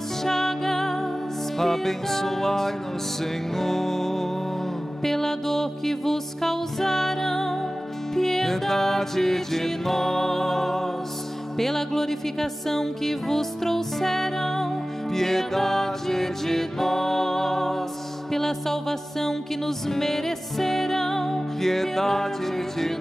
santas chagas, Abençoai-nos, Senhor. pela dor que vos causaram, Piedade de nós. pela glorificação que vos trouxeram, Piedade de nós. pela salvação que nos mereceram, Piedade de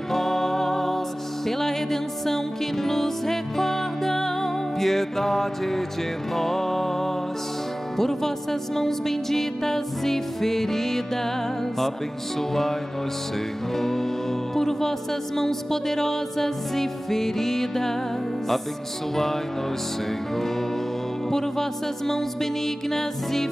nós. pela redenção que nos recordam, Piedade de nós. por vossas mãos benditas e feridas, Abençoai-nos, Senhor. por vossas mãos poderosas e feridas, Abençoai-nos, Senhor. por vossas mãos benignas e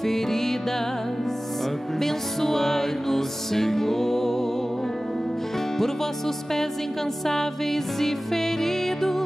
feridas, abençoai-nos, Senhor. Por vossos pés incansáveis e feridos,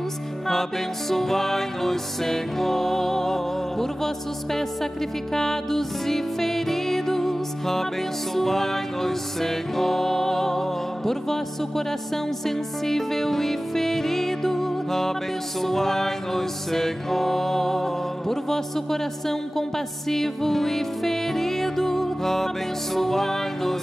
Abençoai-nos, Senhor. Por vossos pés sacrificados e feridos, Abençoai-nos, Senhor. Por vosso coração sensível e ferido, Abençoai-nos, Senhor. Por vosso coração compassivo e ferido, Abençoai-nos,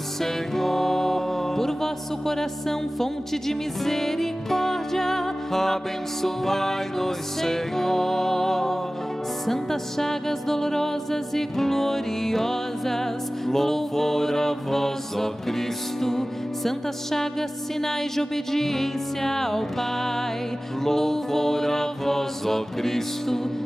Senhor. Por vosso coração fonte de misericórdia, Abençoai-nos, Senhor. Santas chagas dolorosas e gloriosas, Louvor a vós, ó Cristo. Santas chagas, sinais de obediência ao Pai. Louvor a vós, ó Cristo.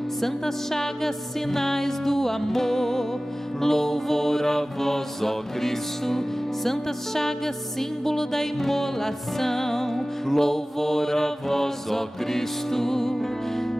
Santas chagas, sinais do amor. Louvor a vós, ó Cristo. Santas chagas, símbolo da imolação. Louvor a vós, ó Cristo.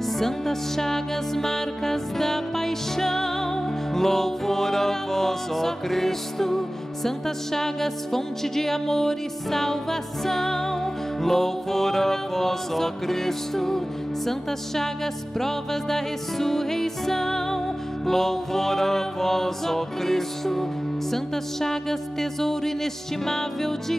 Santas chagas, marcas da paixão. Louvor a vós, ó Cristo. Santas chagas, fonte de amor e salvação. Louvor a vós, ó Cristo. Santas chagas, provas da ressurreição. Louvor a vós, ó Cristo. Santas chagas, tesouro inestimável de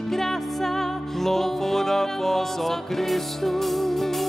graça. Louvor a vós, ó Cristo.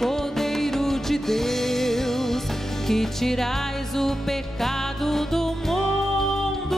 Cordeiro de Deus, que tirais o pecado do mundo,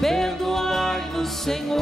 perdoai-nos, Senhor.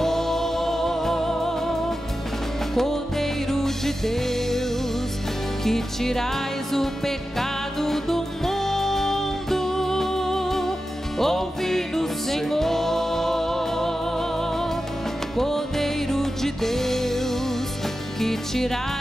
Cordeiro de Deus, que tirais o pecado do mundo, ouvi-nos, Senhor. Cordeiro de Deus, que tirais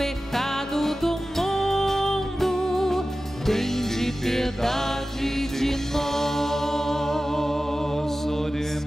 pecado do mundo, tende piedade de nós. Oremos.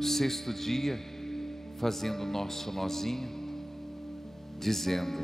Sexto dia, fazendo o nosso nozinho, dizendo: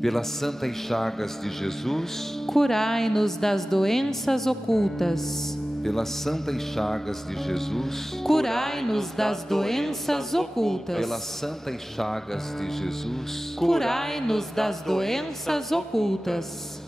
pelas santas chagas de Jesus, curai-nos das doenças ocultas. Pelas santas chagas de Jesus, curai-nos das doenças ocultas. Pelas santas chagas de Jesus, curai-nos das doenças ocultas.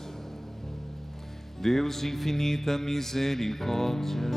Deus de infinita misericórdia,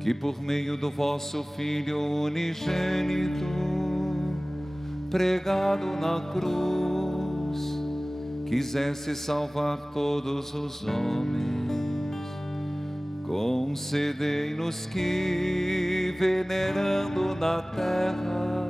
que por meio do vosso Filho unigênito, pregado na cruz, quisesse salvar todos os homens, concedei-nos que, venerando na terra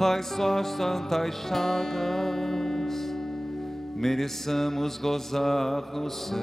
as suas santas chagas, mereçamos gozar no céu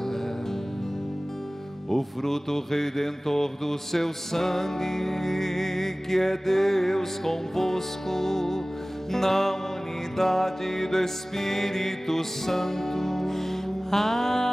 o fruto redentor do seu sangue, que é Deus convosco na unidade do Espírito Santo. Amém.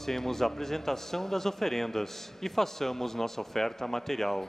Passemos à apresentação das oferendas e façamos nossa oferta material.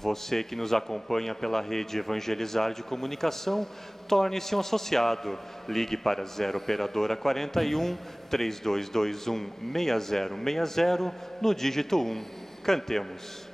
Você que nos acompanha pela rede Evangelizar de Comunicação, torne-se um associado. Ligue para 0 Operadora 41 3221 6060 no dígito 1. Cantemos.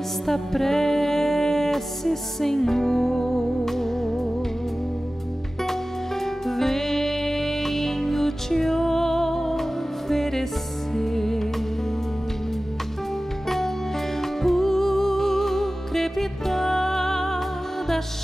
Esta prece, Senhor,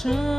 sun.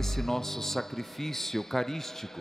Esse nosso sacrifício eucarístico,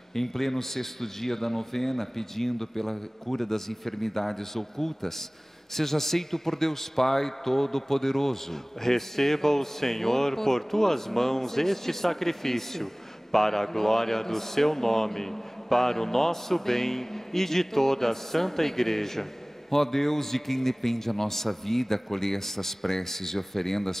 em pleno sexto dia da novena, pedindo pela cura das enfermidades ocultas, seja aceito por Deus Pai Todo-Poderoso. Receba o Senhor por tuas mãos este sacrifício, para a glória do seu nome, para o nosso bem e de toda a Santa Igreja. Ó Deus, de quem depende a nossa vida, acolhei estas preces e oferendas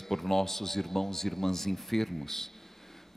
por nossos irmãos e irmãs enfermos,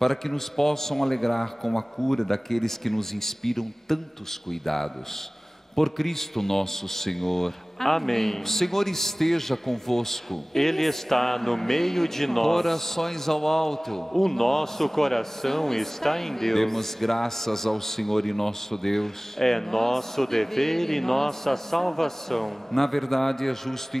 para que nos possam alegrar com a cura daqueles que nos inspiram tantos cuidados. Por Cristo nosso Senhor. Amém. O Senhor esteja convosco. Ele está no meio de nós. Corações ao alto. O nosso coração está em Deus. Demos graças ao Senhor e nosso Deus. É nosso dever e nossa salvação. Na verdade, é justo e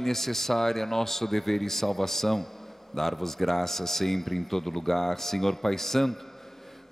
necessária nosso dever e salvação dar-vos graças sempre em todo lugar, Senhor Pai Santo,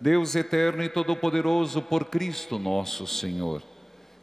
Deus eterno e todo-poderoso, por Cristo nosso Senhor.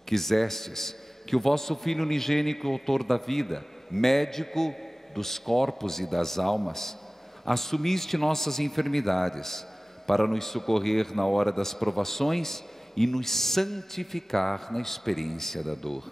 Quisestes que o vosso Filho unigênico, autor da vida, médico dos corpos e das almas, assumiste nossas enfermidades para nos socorrer na hora das provações e nos santificar na experiência da dor.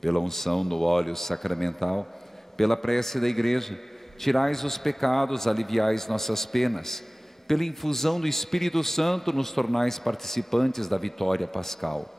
Pela unção do óleo sacramental, pela prece da igreja, tirais os pecados, aliviais nossas penas. Pela infusão do Espírito Santo, nos tornais participantes da vitória pascal.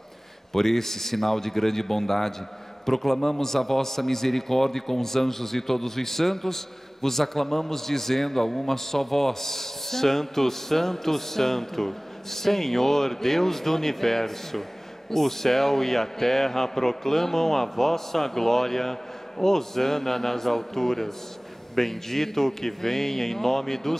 Por esse sinal de grande bondade, proclamamos a vossa misericórdia com os anjos e todos os santos, vos aclamamos dizendo a uma só voz: Santo, Santo, Santo, Senhor Deus do universo, o céu e a terra proclamam a vossa glória. Hosana nas alturas. Bendito o que vem em nome do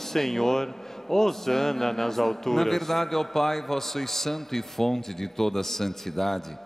Senhor. Hosana nas alturas. Na verdade, ó Pai, vós sois santo e fonte de toda santidade.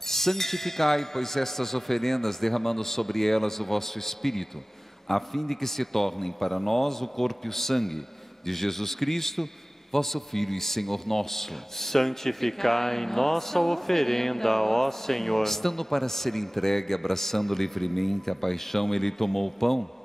Santificai, pois, estas oferendas, derramando sobre elas o vosso Espírito, a fim de que se tornem para nós o corpo e o sangue de Jesus Cristo, vosso Filho e Senhor nosso. Santificai nossa oferenda, ó Senhor. Estando para ser entregue, abraçando livremente a paixão, ele tomou o pão,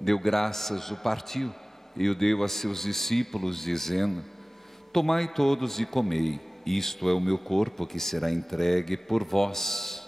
deu graças, o partiu e o deu a seus discípulos, dizendo: Tomai todos e comei. Isto é o meu corpo que será entregue por vós.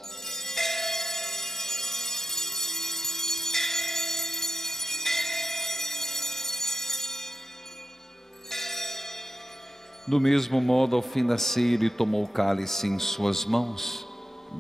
Do mesmo modo, ao fim da ceia, ele tomou o cálice em suas mãos,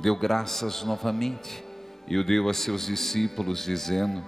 deu graças novamente e o deu a seus discípulos, dizendo: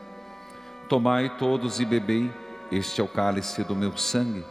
Tomai todos e bebei, este é o cálice do meu sangue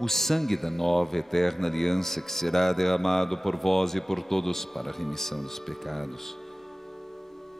o sangue da nova eterna aliança que será derramado por vós e por todos para a remissão dos pecados.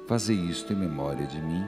Fazei isto em memória de mim.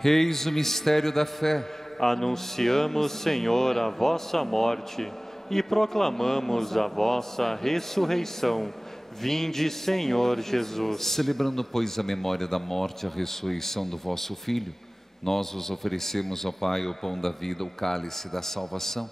Reis o mistério da fé. Anunciamos, Senhor, a vossa morte e proclamamos a vossa ressurreição. Vinde, Senhor Jesus. Celebrando, pois, a memória da morte e a ressurreição do vosso Filho, nós vos oferecemos, ó Pai, o pão da vida, o cálice da salvação.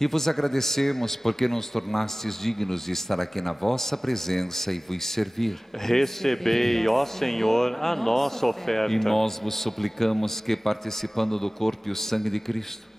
E vos agradecemos porque nos tornastes dignos de estar aqui na vossa presença e vos servir. Recebei, ó Senhor, a nossa oferta. E nós vos suplicamos que, participando do corpo e o sangue de Cristo,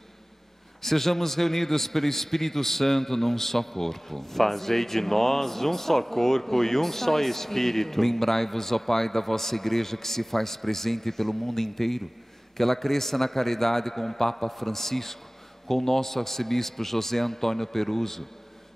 Sejamos reunidos pelo Espírito Santo num só corpo. Fazei de nós um só corpo e um só Espírito. Lembrai-vos, ó Pai, da vossa igreja que se faz presente pelo mundo inteiro, que ela cresça na caridade com o Papa Francisco, com o nosso arcebispo José Antônio Peruso,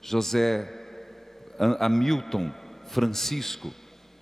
José Hamilton Francisco,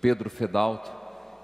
Pedro Fedalto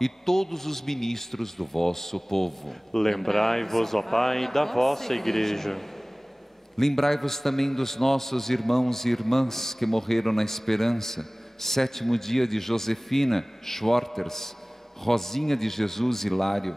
e todos os ministros do vosso povo. Lembrai-vos, ó Pai, da vossa igreja. Lembrai-vos também dos nossos irmãos e irmãs que morreram na esperança, sétimo dia de Josefina Schwarters, Rosinha de Jesus Hilário,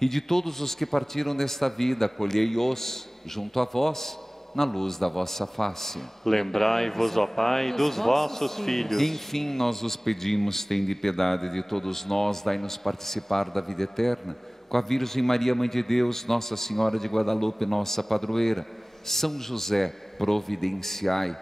e de todos os que partiram desta vida, acolhei-os junto a vós, na luz da vossa face. Lembrai-vos, ó Pai, dos vossos filhos. Enfim, nós os pedimos, tende piedade de todos nós, dai-nos participar da vida eterna, com a Virgem Maria, Mãe de Deus, Nossa Senhora de Guadalupe, nossa padroeira, são José, providenciai.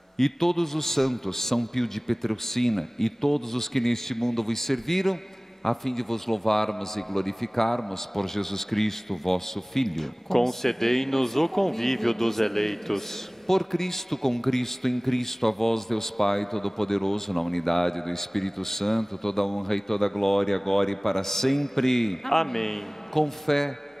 E todos os santos, São Pio de Petrocina, e todos os que neste mundo vos serviram, a fim de vos louvarmos e glorificarmos por Jesus Cristo, vosso Filho. Concedei-nos o convívio dos eleitos. Por Cristo, com Cristo, em Cristo, a vós, Deus Pai Todo-Poderoso, na unidade do Espírito Santo, toda honra e toda glória, agora e para sempre. Amém. Com fé,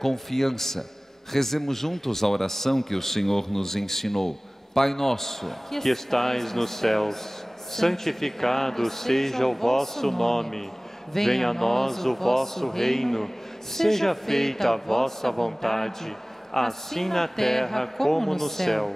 confiança Rezemos juntos a oração que o Senhor nos ensinou. Pai nosso, que estais nos céus, santificado seja o vosso nome. Venha a nós o vosso reino. Seja feita a vossa vontade, assim na terra como no céu.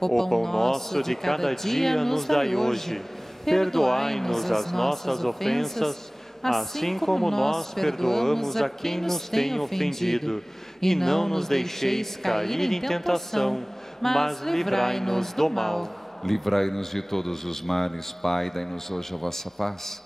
O pão nosso de cada dia nos dai hoje. Perdoai-nos as nossas ofensas, assim como nós perdoamos a quem nos tem ofendido e não nos deixeis cair em tentação, mas livrai-nos do mal. Livrai-nos de todos os males, Pai, dai-nos hoje a vossa paz.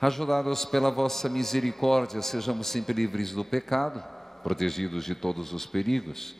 Ajudados pela vossa misericórdia, sejamos sempre livres do pecado, protegidos de todos os perigos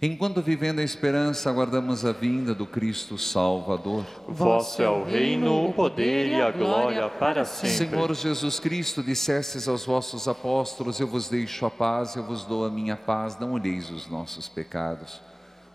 Enquanto vivendo a esperança, aguardamos a vinda do Cristo Salvador. Vosso é o reino, o poder e a glória para sempre. Senhor Jesus Cristo, dissestes aos vossos apóstolos: Eu vos deixo a paz, eu vos dou a minha paz, não olheis os nossos pecados.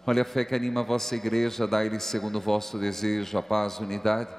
Olha a fé que anima a vossa igreja, dai-lhe segundo o vosso desejo a paz e unidade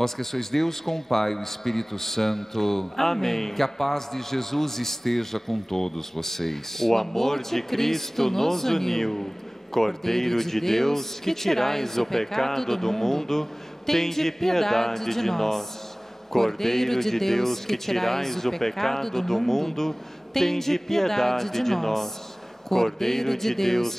Vós que sois Deus com o Pai, o Espírito Santo. Amém. Que a paz de Jesus esteja com todos vocês. O amor de Cristo nos uniu. Cordeiro de Deus, que tirais o pecado do mundo, tende piedade de nós. Cordeiro de Deus, que tirais o pecado do mundo, tende piedade de nós. Cordeiro de Deus,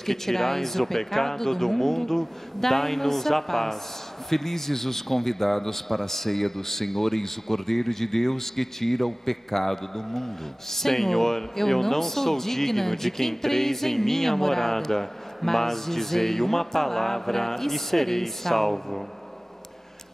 que tirais o pecado do mundo, dai-nos a paz. Felizes os convidados para a ceia do Senhor, eis o Cordeiro de Deus que tira o pecado do mundo. Senhor, eu não sou digno de que entreis em minha morada, mas dizei uma palavra e serei salvo.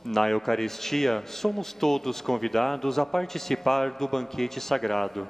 Na Eucaristia, somos todos convidados a participar do banquete sagrado.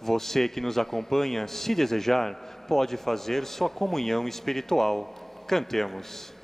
Você que nos acompanha, se desejar, pode fazer sua comunhão espiritual. Cantemos.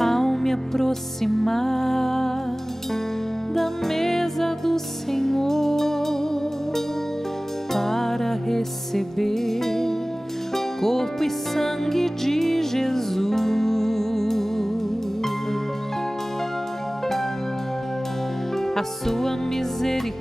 Ao me aproximar da mesa do Senhor para receber corpo e sangue de Jesus. A sua misericórdia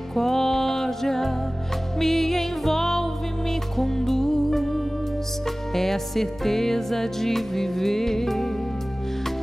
me envolve, me conduz. É a certeza de viver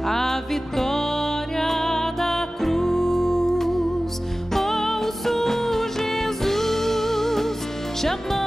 a vitória da cruz. Ouço Jesus chamando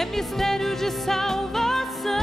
é mistério de salvação,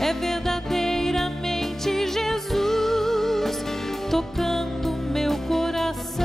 é verdadeiramente Jesus tocando meu coração.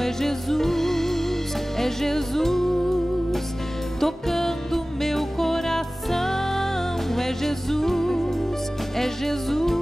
É Jesus, é Jesus tocando meu coração. É Jesus, é Jesus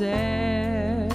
céu.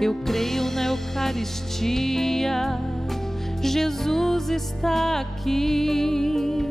Eu creio na Eucaristia, Jesus está aqui,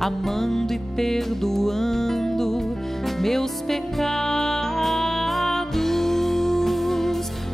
amando e perdoando meus pecados.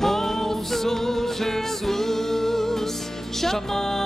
Ouço Jesus chamando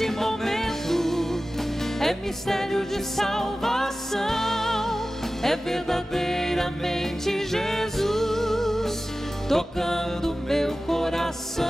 nesse momento é mistério de salvação, é verdadeiramente Jesus tocando meu coração.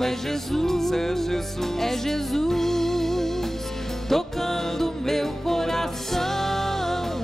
É Jesus, É Jesus. é Jesus tocando meu coração.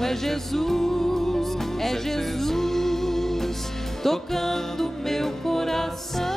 É Jesus, é Jesus tocando meu coração.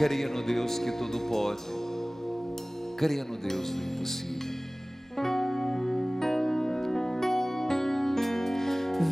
Creia no Deus que tudo pode. Creia no Deus do impossível.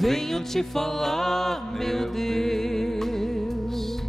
Venho te falar, meu Deus.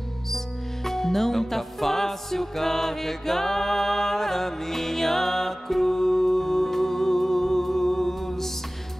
Não tá fácil carregar a minha cruz.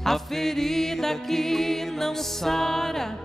A ferida que não sara,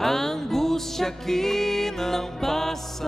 a angústia que não passa.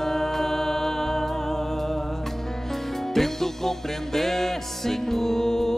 Tento compreender, Senhor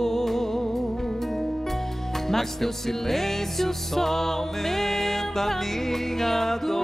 mas teu silêncio só aumenta minha dor.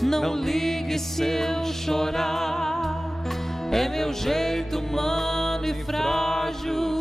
Não ligue se eu chorar, é meu jeito humano e frágil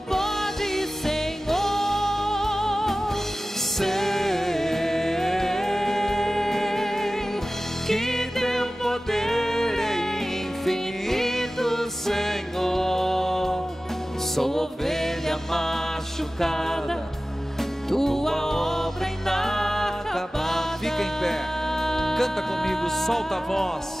solta a voz.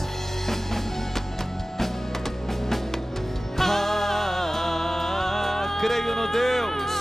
Ah, creio no Deus,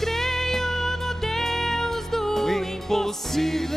Creio no Deus do impossível,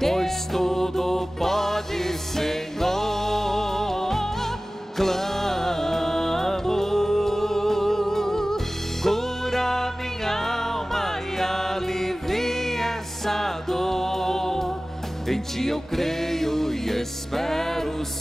Pois tudo pode, Senhor.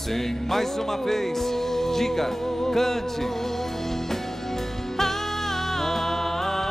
Senhor. mais uma vez, diga, cante. Ah,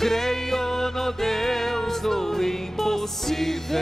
creio no Deus do impossível,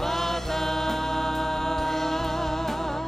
inacabada.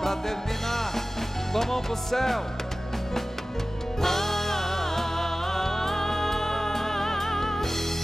para terminar, com a mão pro céu. Ah,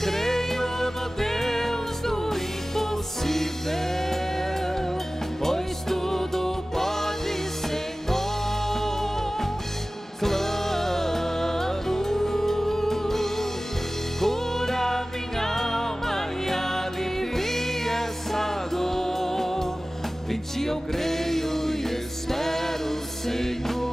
creio no Deus do impossível,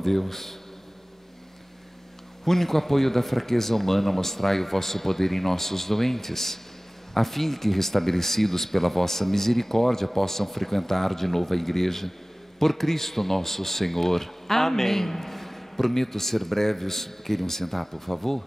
Deus, único apoio da fraqueza humana, mostrai o vosso poder em nossos doentes, a fim de que, restabelecidos pela vossa misericórdia, possam frequentar de novo a igreja. Por Cristo nosso Senhor. Amém. Prometo ser breve, os- queriam sentar, por favor?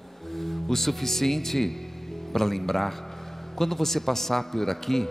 O suficiente para lembrar, quando você passar por aqui,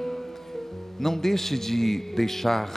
não deixe de deixar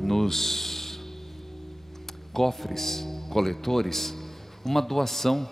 nos cofres coletores uma doação,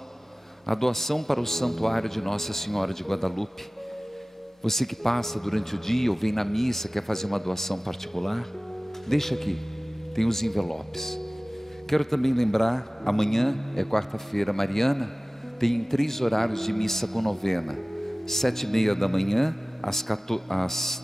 a doação para o santuário de Nossa Senhora de Guadalupe. Você que passa durante o dia ou vem na missa, quer fazer uma doação particular, deixa aqui, tem os envelopes. Quero também lembrar, amanhã é quarta-feira mariana, tem três horários de missa com novena. Sete e meia da manhã, às, 14 às-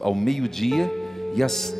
ao meio-dia e às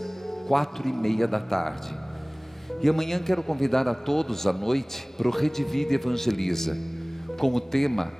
quatro e meia da tarde. E amanhã quero convidar a todos à noite para o Redivida Evangeliza, com o tema,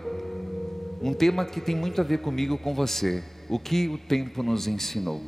um tema que tem muito a ver comigo com você. O que o tempo nos ensinou?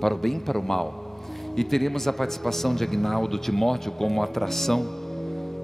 Para o bem e para o mal. E teremos a participação de Agnaldo Timóteo como atração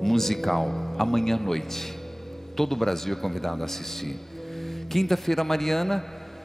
musical amanhã à noite. Todo o Brasil é convidado a assistir. Quinta-feira Mariana,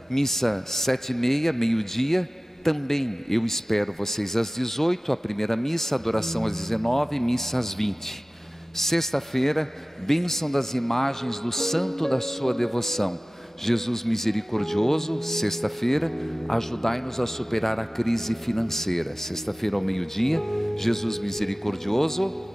missa sete e meia, meio-dia. Também eu espero vocês às 18, a primeira missa, adoração às 19, missa às 20. Sexta-feira, bênção das imagens do santo da sua devoção. Jesus misericordioso, sexta-feira, ajudai-nos a superar a crise financeira. Sexta-feira ao meio-dia, Jesus misericordioso,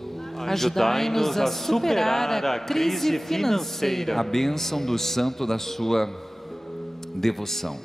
Ajudai-nos a superar a crise financeira. a bênção do santo da sua devoção.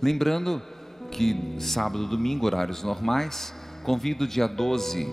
Lembrando que sábado domingo, horários normais, convido dia 12,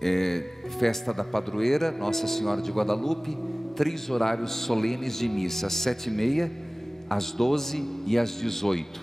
é, festa da padroeira, Nossa Senhora de Guadalupe, três horários solenes de missa, às sete e meia, às 12 e às 18.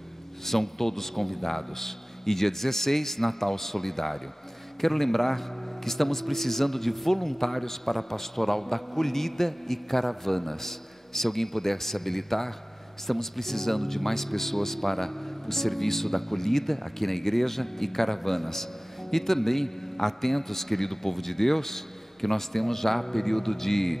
São todos convidados. E dia 16, Natal Solidário. Quero lembrar que estamos precisando de voluntários para a pastoral da colhida e caravanas. Se alguém puder se habilitar, estamos precisando de mais pessoas para o serviço da colhida aqui na igreja e caravanas. E também atentos, querido povo de Deus, que nós temos já período de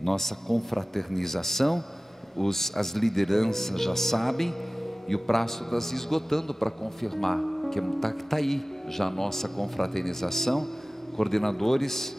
nossa confraternização, os, as lideranças já sabem, e o prazo está se esgotando para confirmar que está tá aí já a nossa confraternização, coordenadores,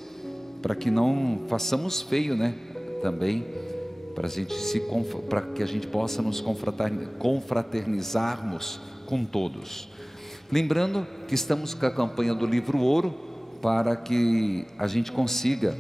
para que não façamos feio, né? Também para para que a gente possa nos confraternizarmos com todos. Lembrando que estamos com a campanha do livro Ouro para que a gente consiga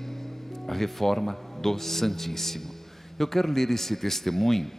a reforma do Santíssimo. Eu quero ler esse testemunho.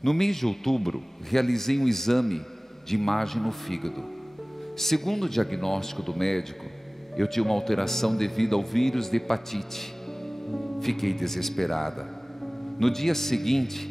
No mês de outubro, realizei um exame de imagem no fígado. Segundo o diagnóstico do médico, eu tinha uma alteração devido ao vírus de hepatite. Fiquei desesperada. No dia seguinte,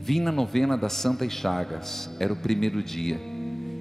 vim na novena das Santas Chagas, era o primeiro dia.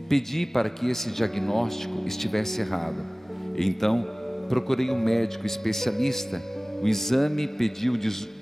Pedi para que esse diagnóstico estivesse errado. Então, procurei um médico especialista. O exame pediu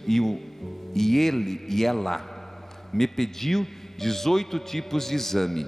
e, o, e ele e ela me pediu 18 tipos de exame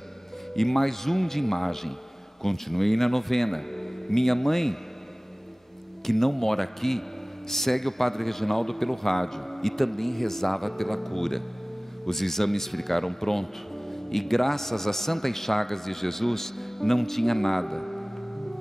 e mais um de imagem. Continuei na novena. Minha mãe, que não mora aqui, segue o Padre Reginaldo pelo rádio e também rezava pela cura. Os exames ficaram prontos e, graças às santas chagas de Jesus, não tinha nada.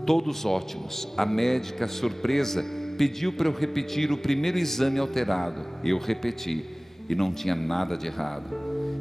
Todos ótimos. A médica, surpresa, pediu para eu repetir o primeiro exame alterado. Eu repeti e não tinha nada de errado.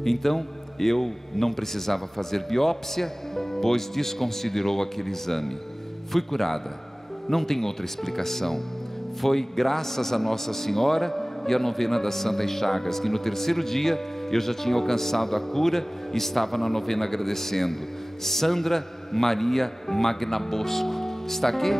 Então, eu não precisava fazer biópsia, pois desconsiderou aquele exame. Fui curada. Não tem outra explicação. Foi graças a Nossa Senhora e a novena das Santas Chagas que no terceiro dia eu já tinha alcançado a cura e estava na novena agradecendo. Sandra Maria Magnabosco. Está aqui?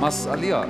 Mas ali, ó.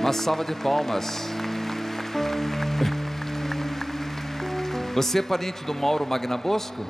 Uma salva de palmas. Você é parente do Mauro Magnabosco?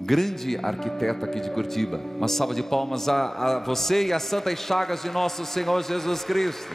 Grande arquiteto aqui de Curitiba. Uma salva de palmas a, a você e as santas chagas de nosso Senhor Jesus Cristo.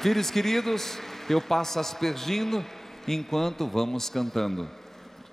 Filhos queridos, eu passo aspergindo enquanto vamos cantando.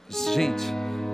Gente,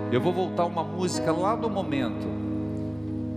eu vou voltar uma música lá do momento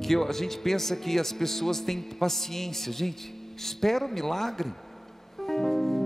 que eu, a gente pensa que as pessoas têm paciência. Gente, espera o milagre.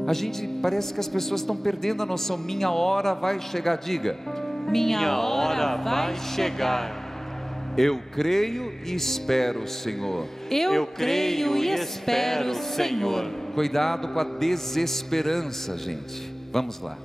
A gente parece que as pessoas estão perdendo a noção. Minha hora vai chegar, diga. Minha hora vai chegar. Eu creio e espero, Senhor. Eu, creio e espero, Senhor. Cuidado com a desesperança, gente. Vamos lá.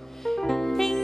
Em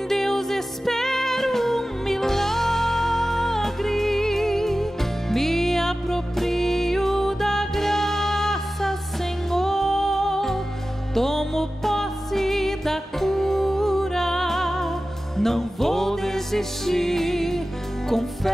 desistir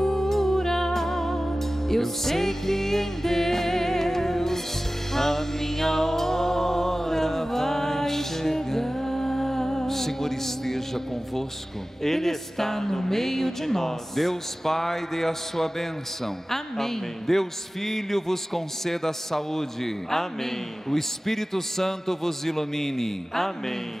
dê a sua bênção. Amém. Deus Filho vos conceda saúde. Amém. O Espírito Santo vos ilumine. Amém.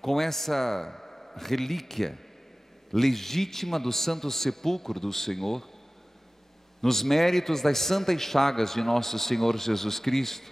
Com essa relíquia legítima do Santo Sepulcro do Senhor, nos méritos das santas chagas de nosso Senhor Jesus Cristo,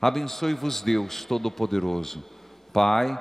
abençoe-vos Deus Todo-Poderoso, Pai,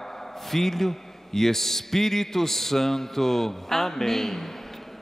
Filho e Espírito Santo. Amém.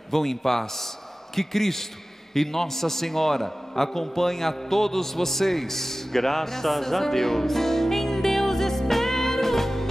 Vão em paz. Que Cristo e Nossa Senhora acompanhe a todos vocês. Graças, a Deus. Em Deus espero um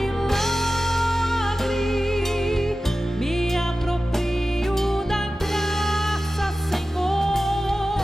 milagre. Me apropio da graça, Senhor.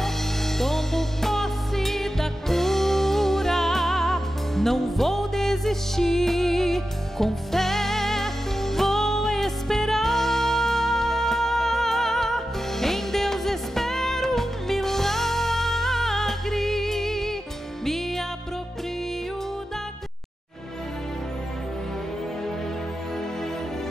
Tomo posse da cura. Não vou desistir.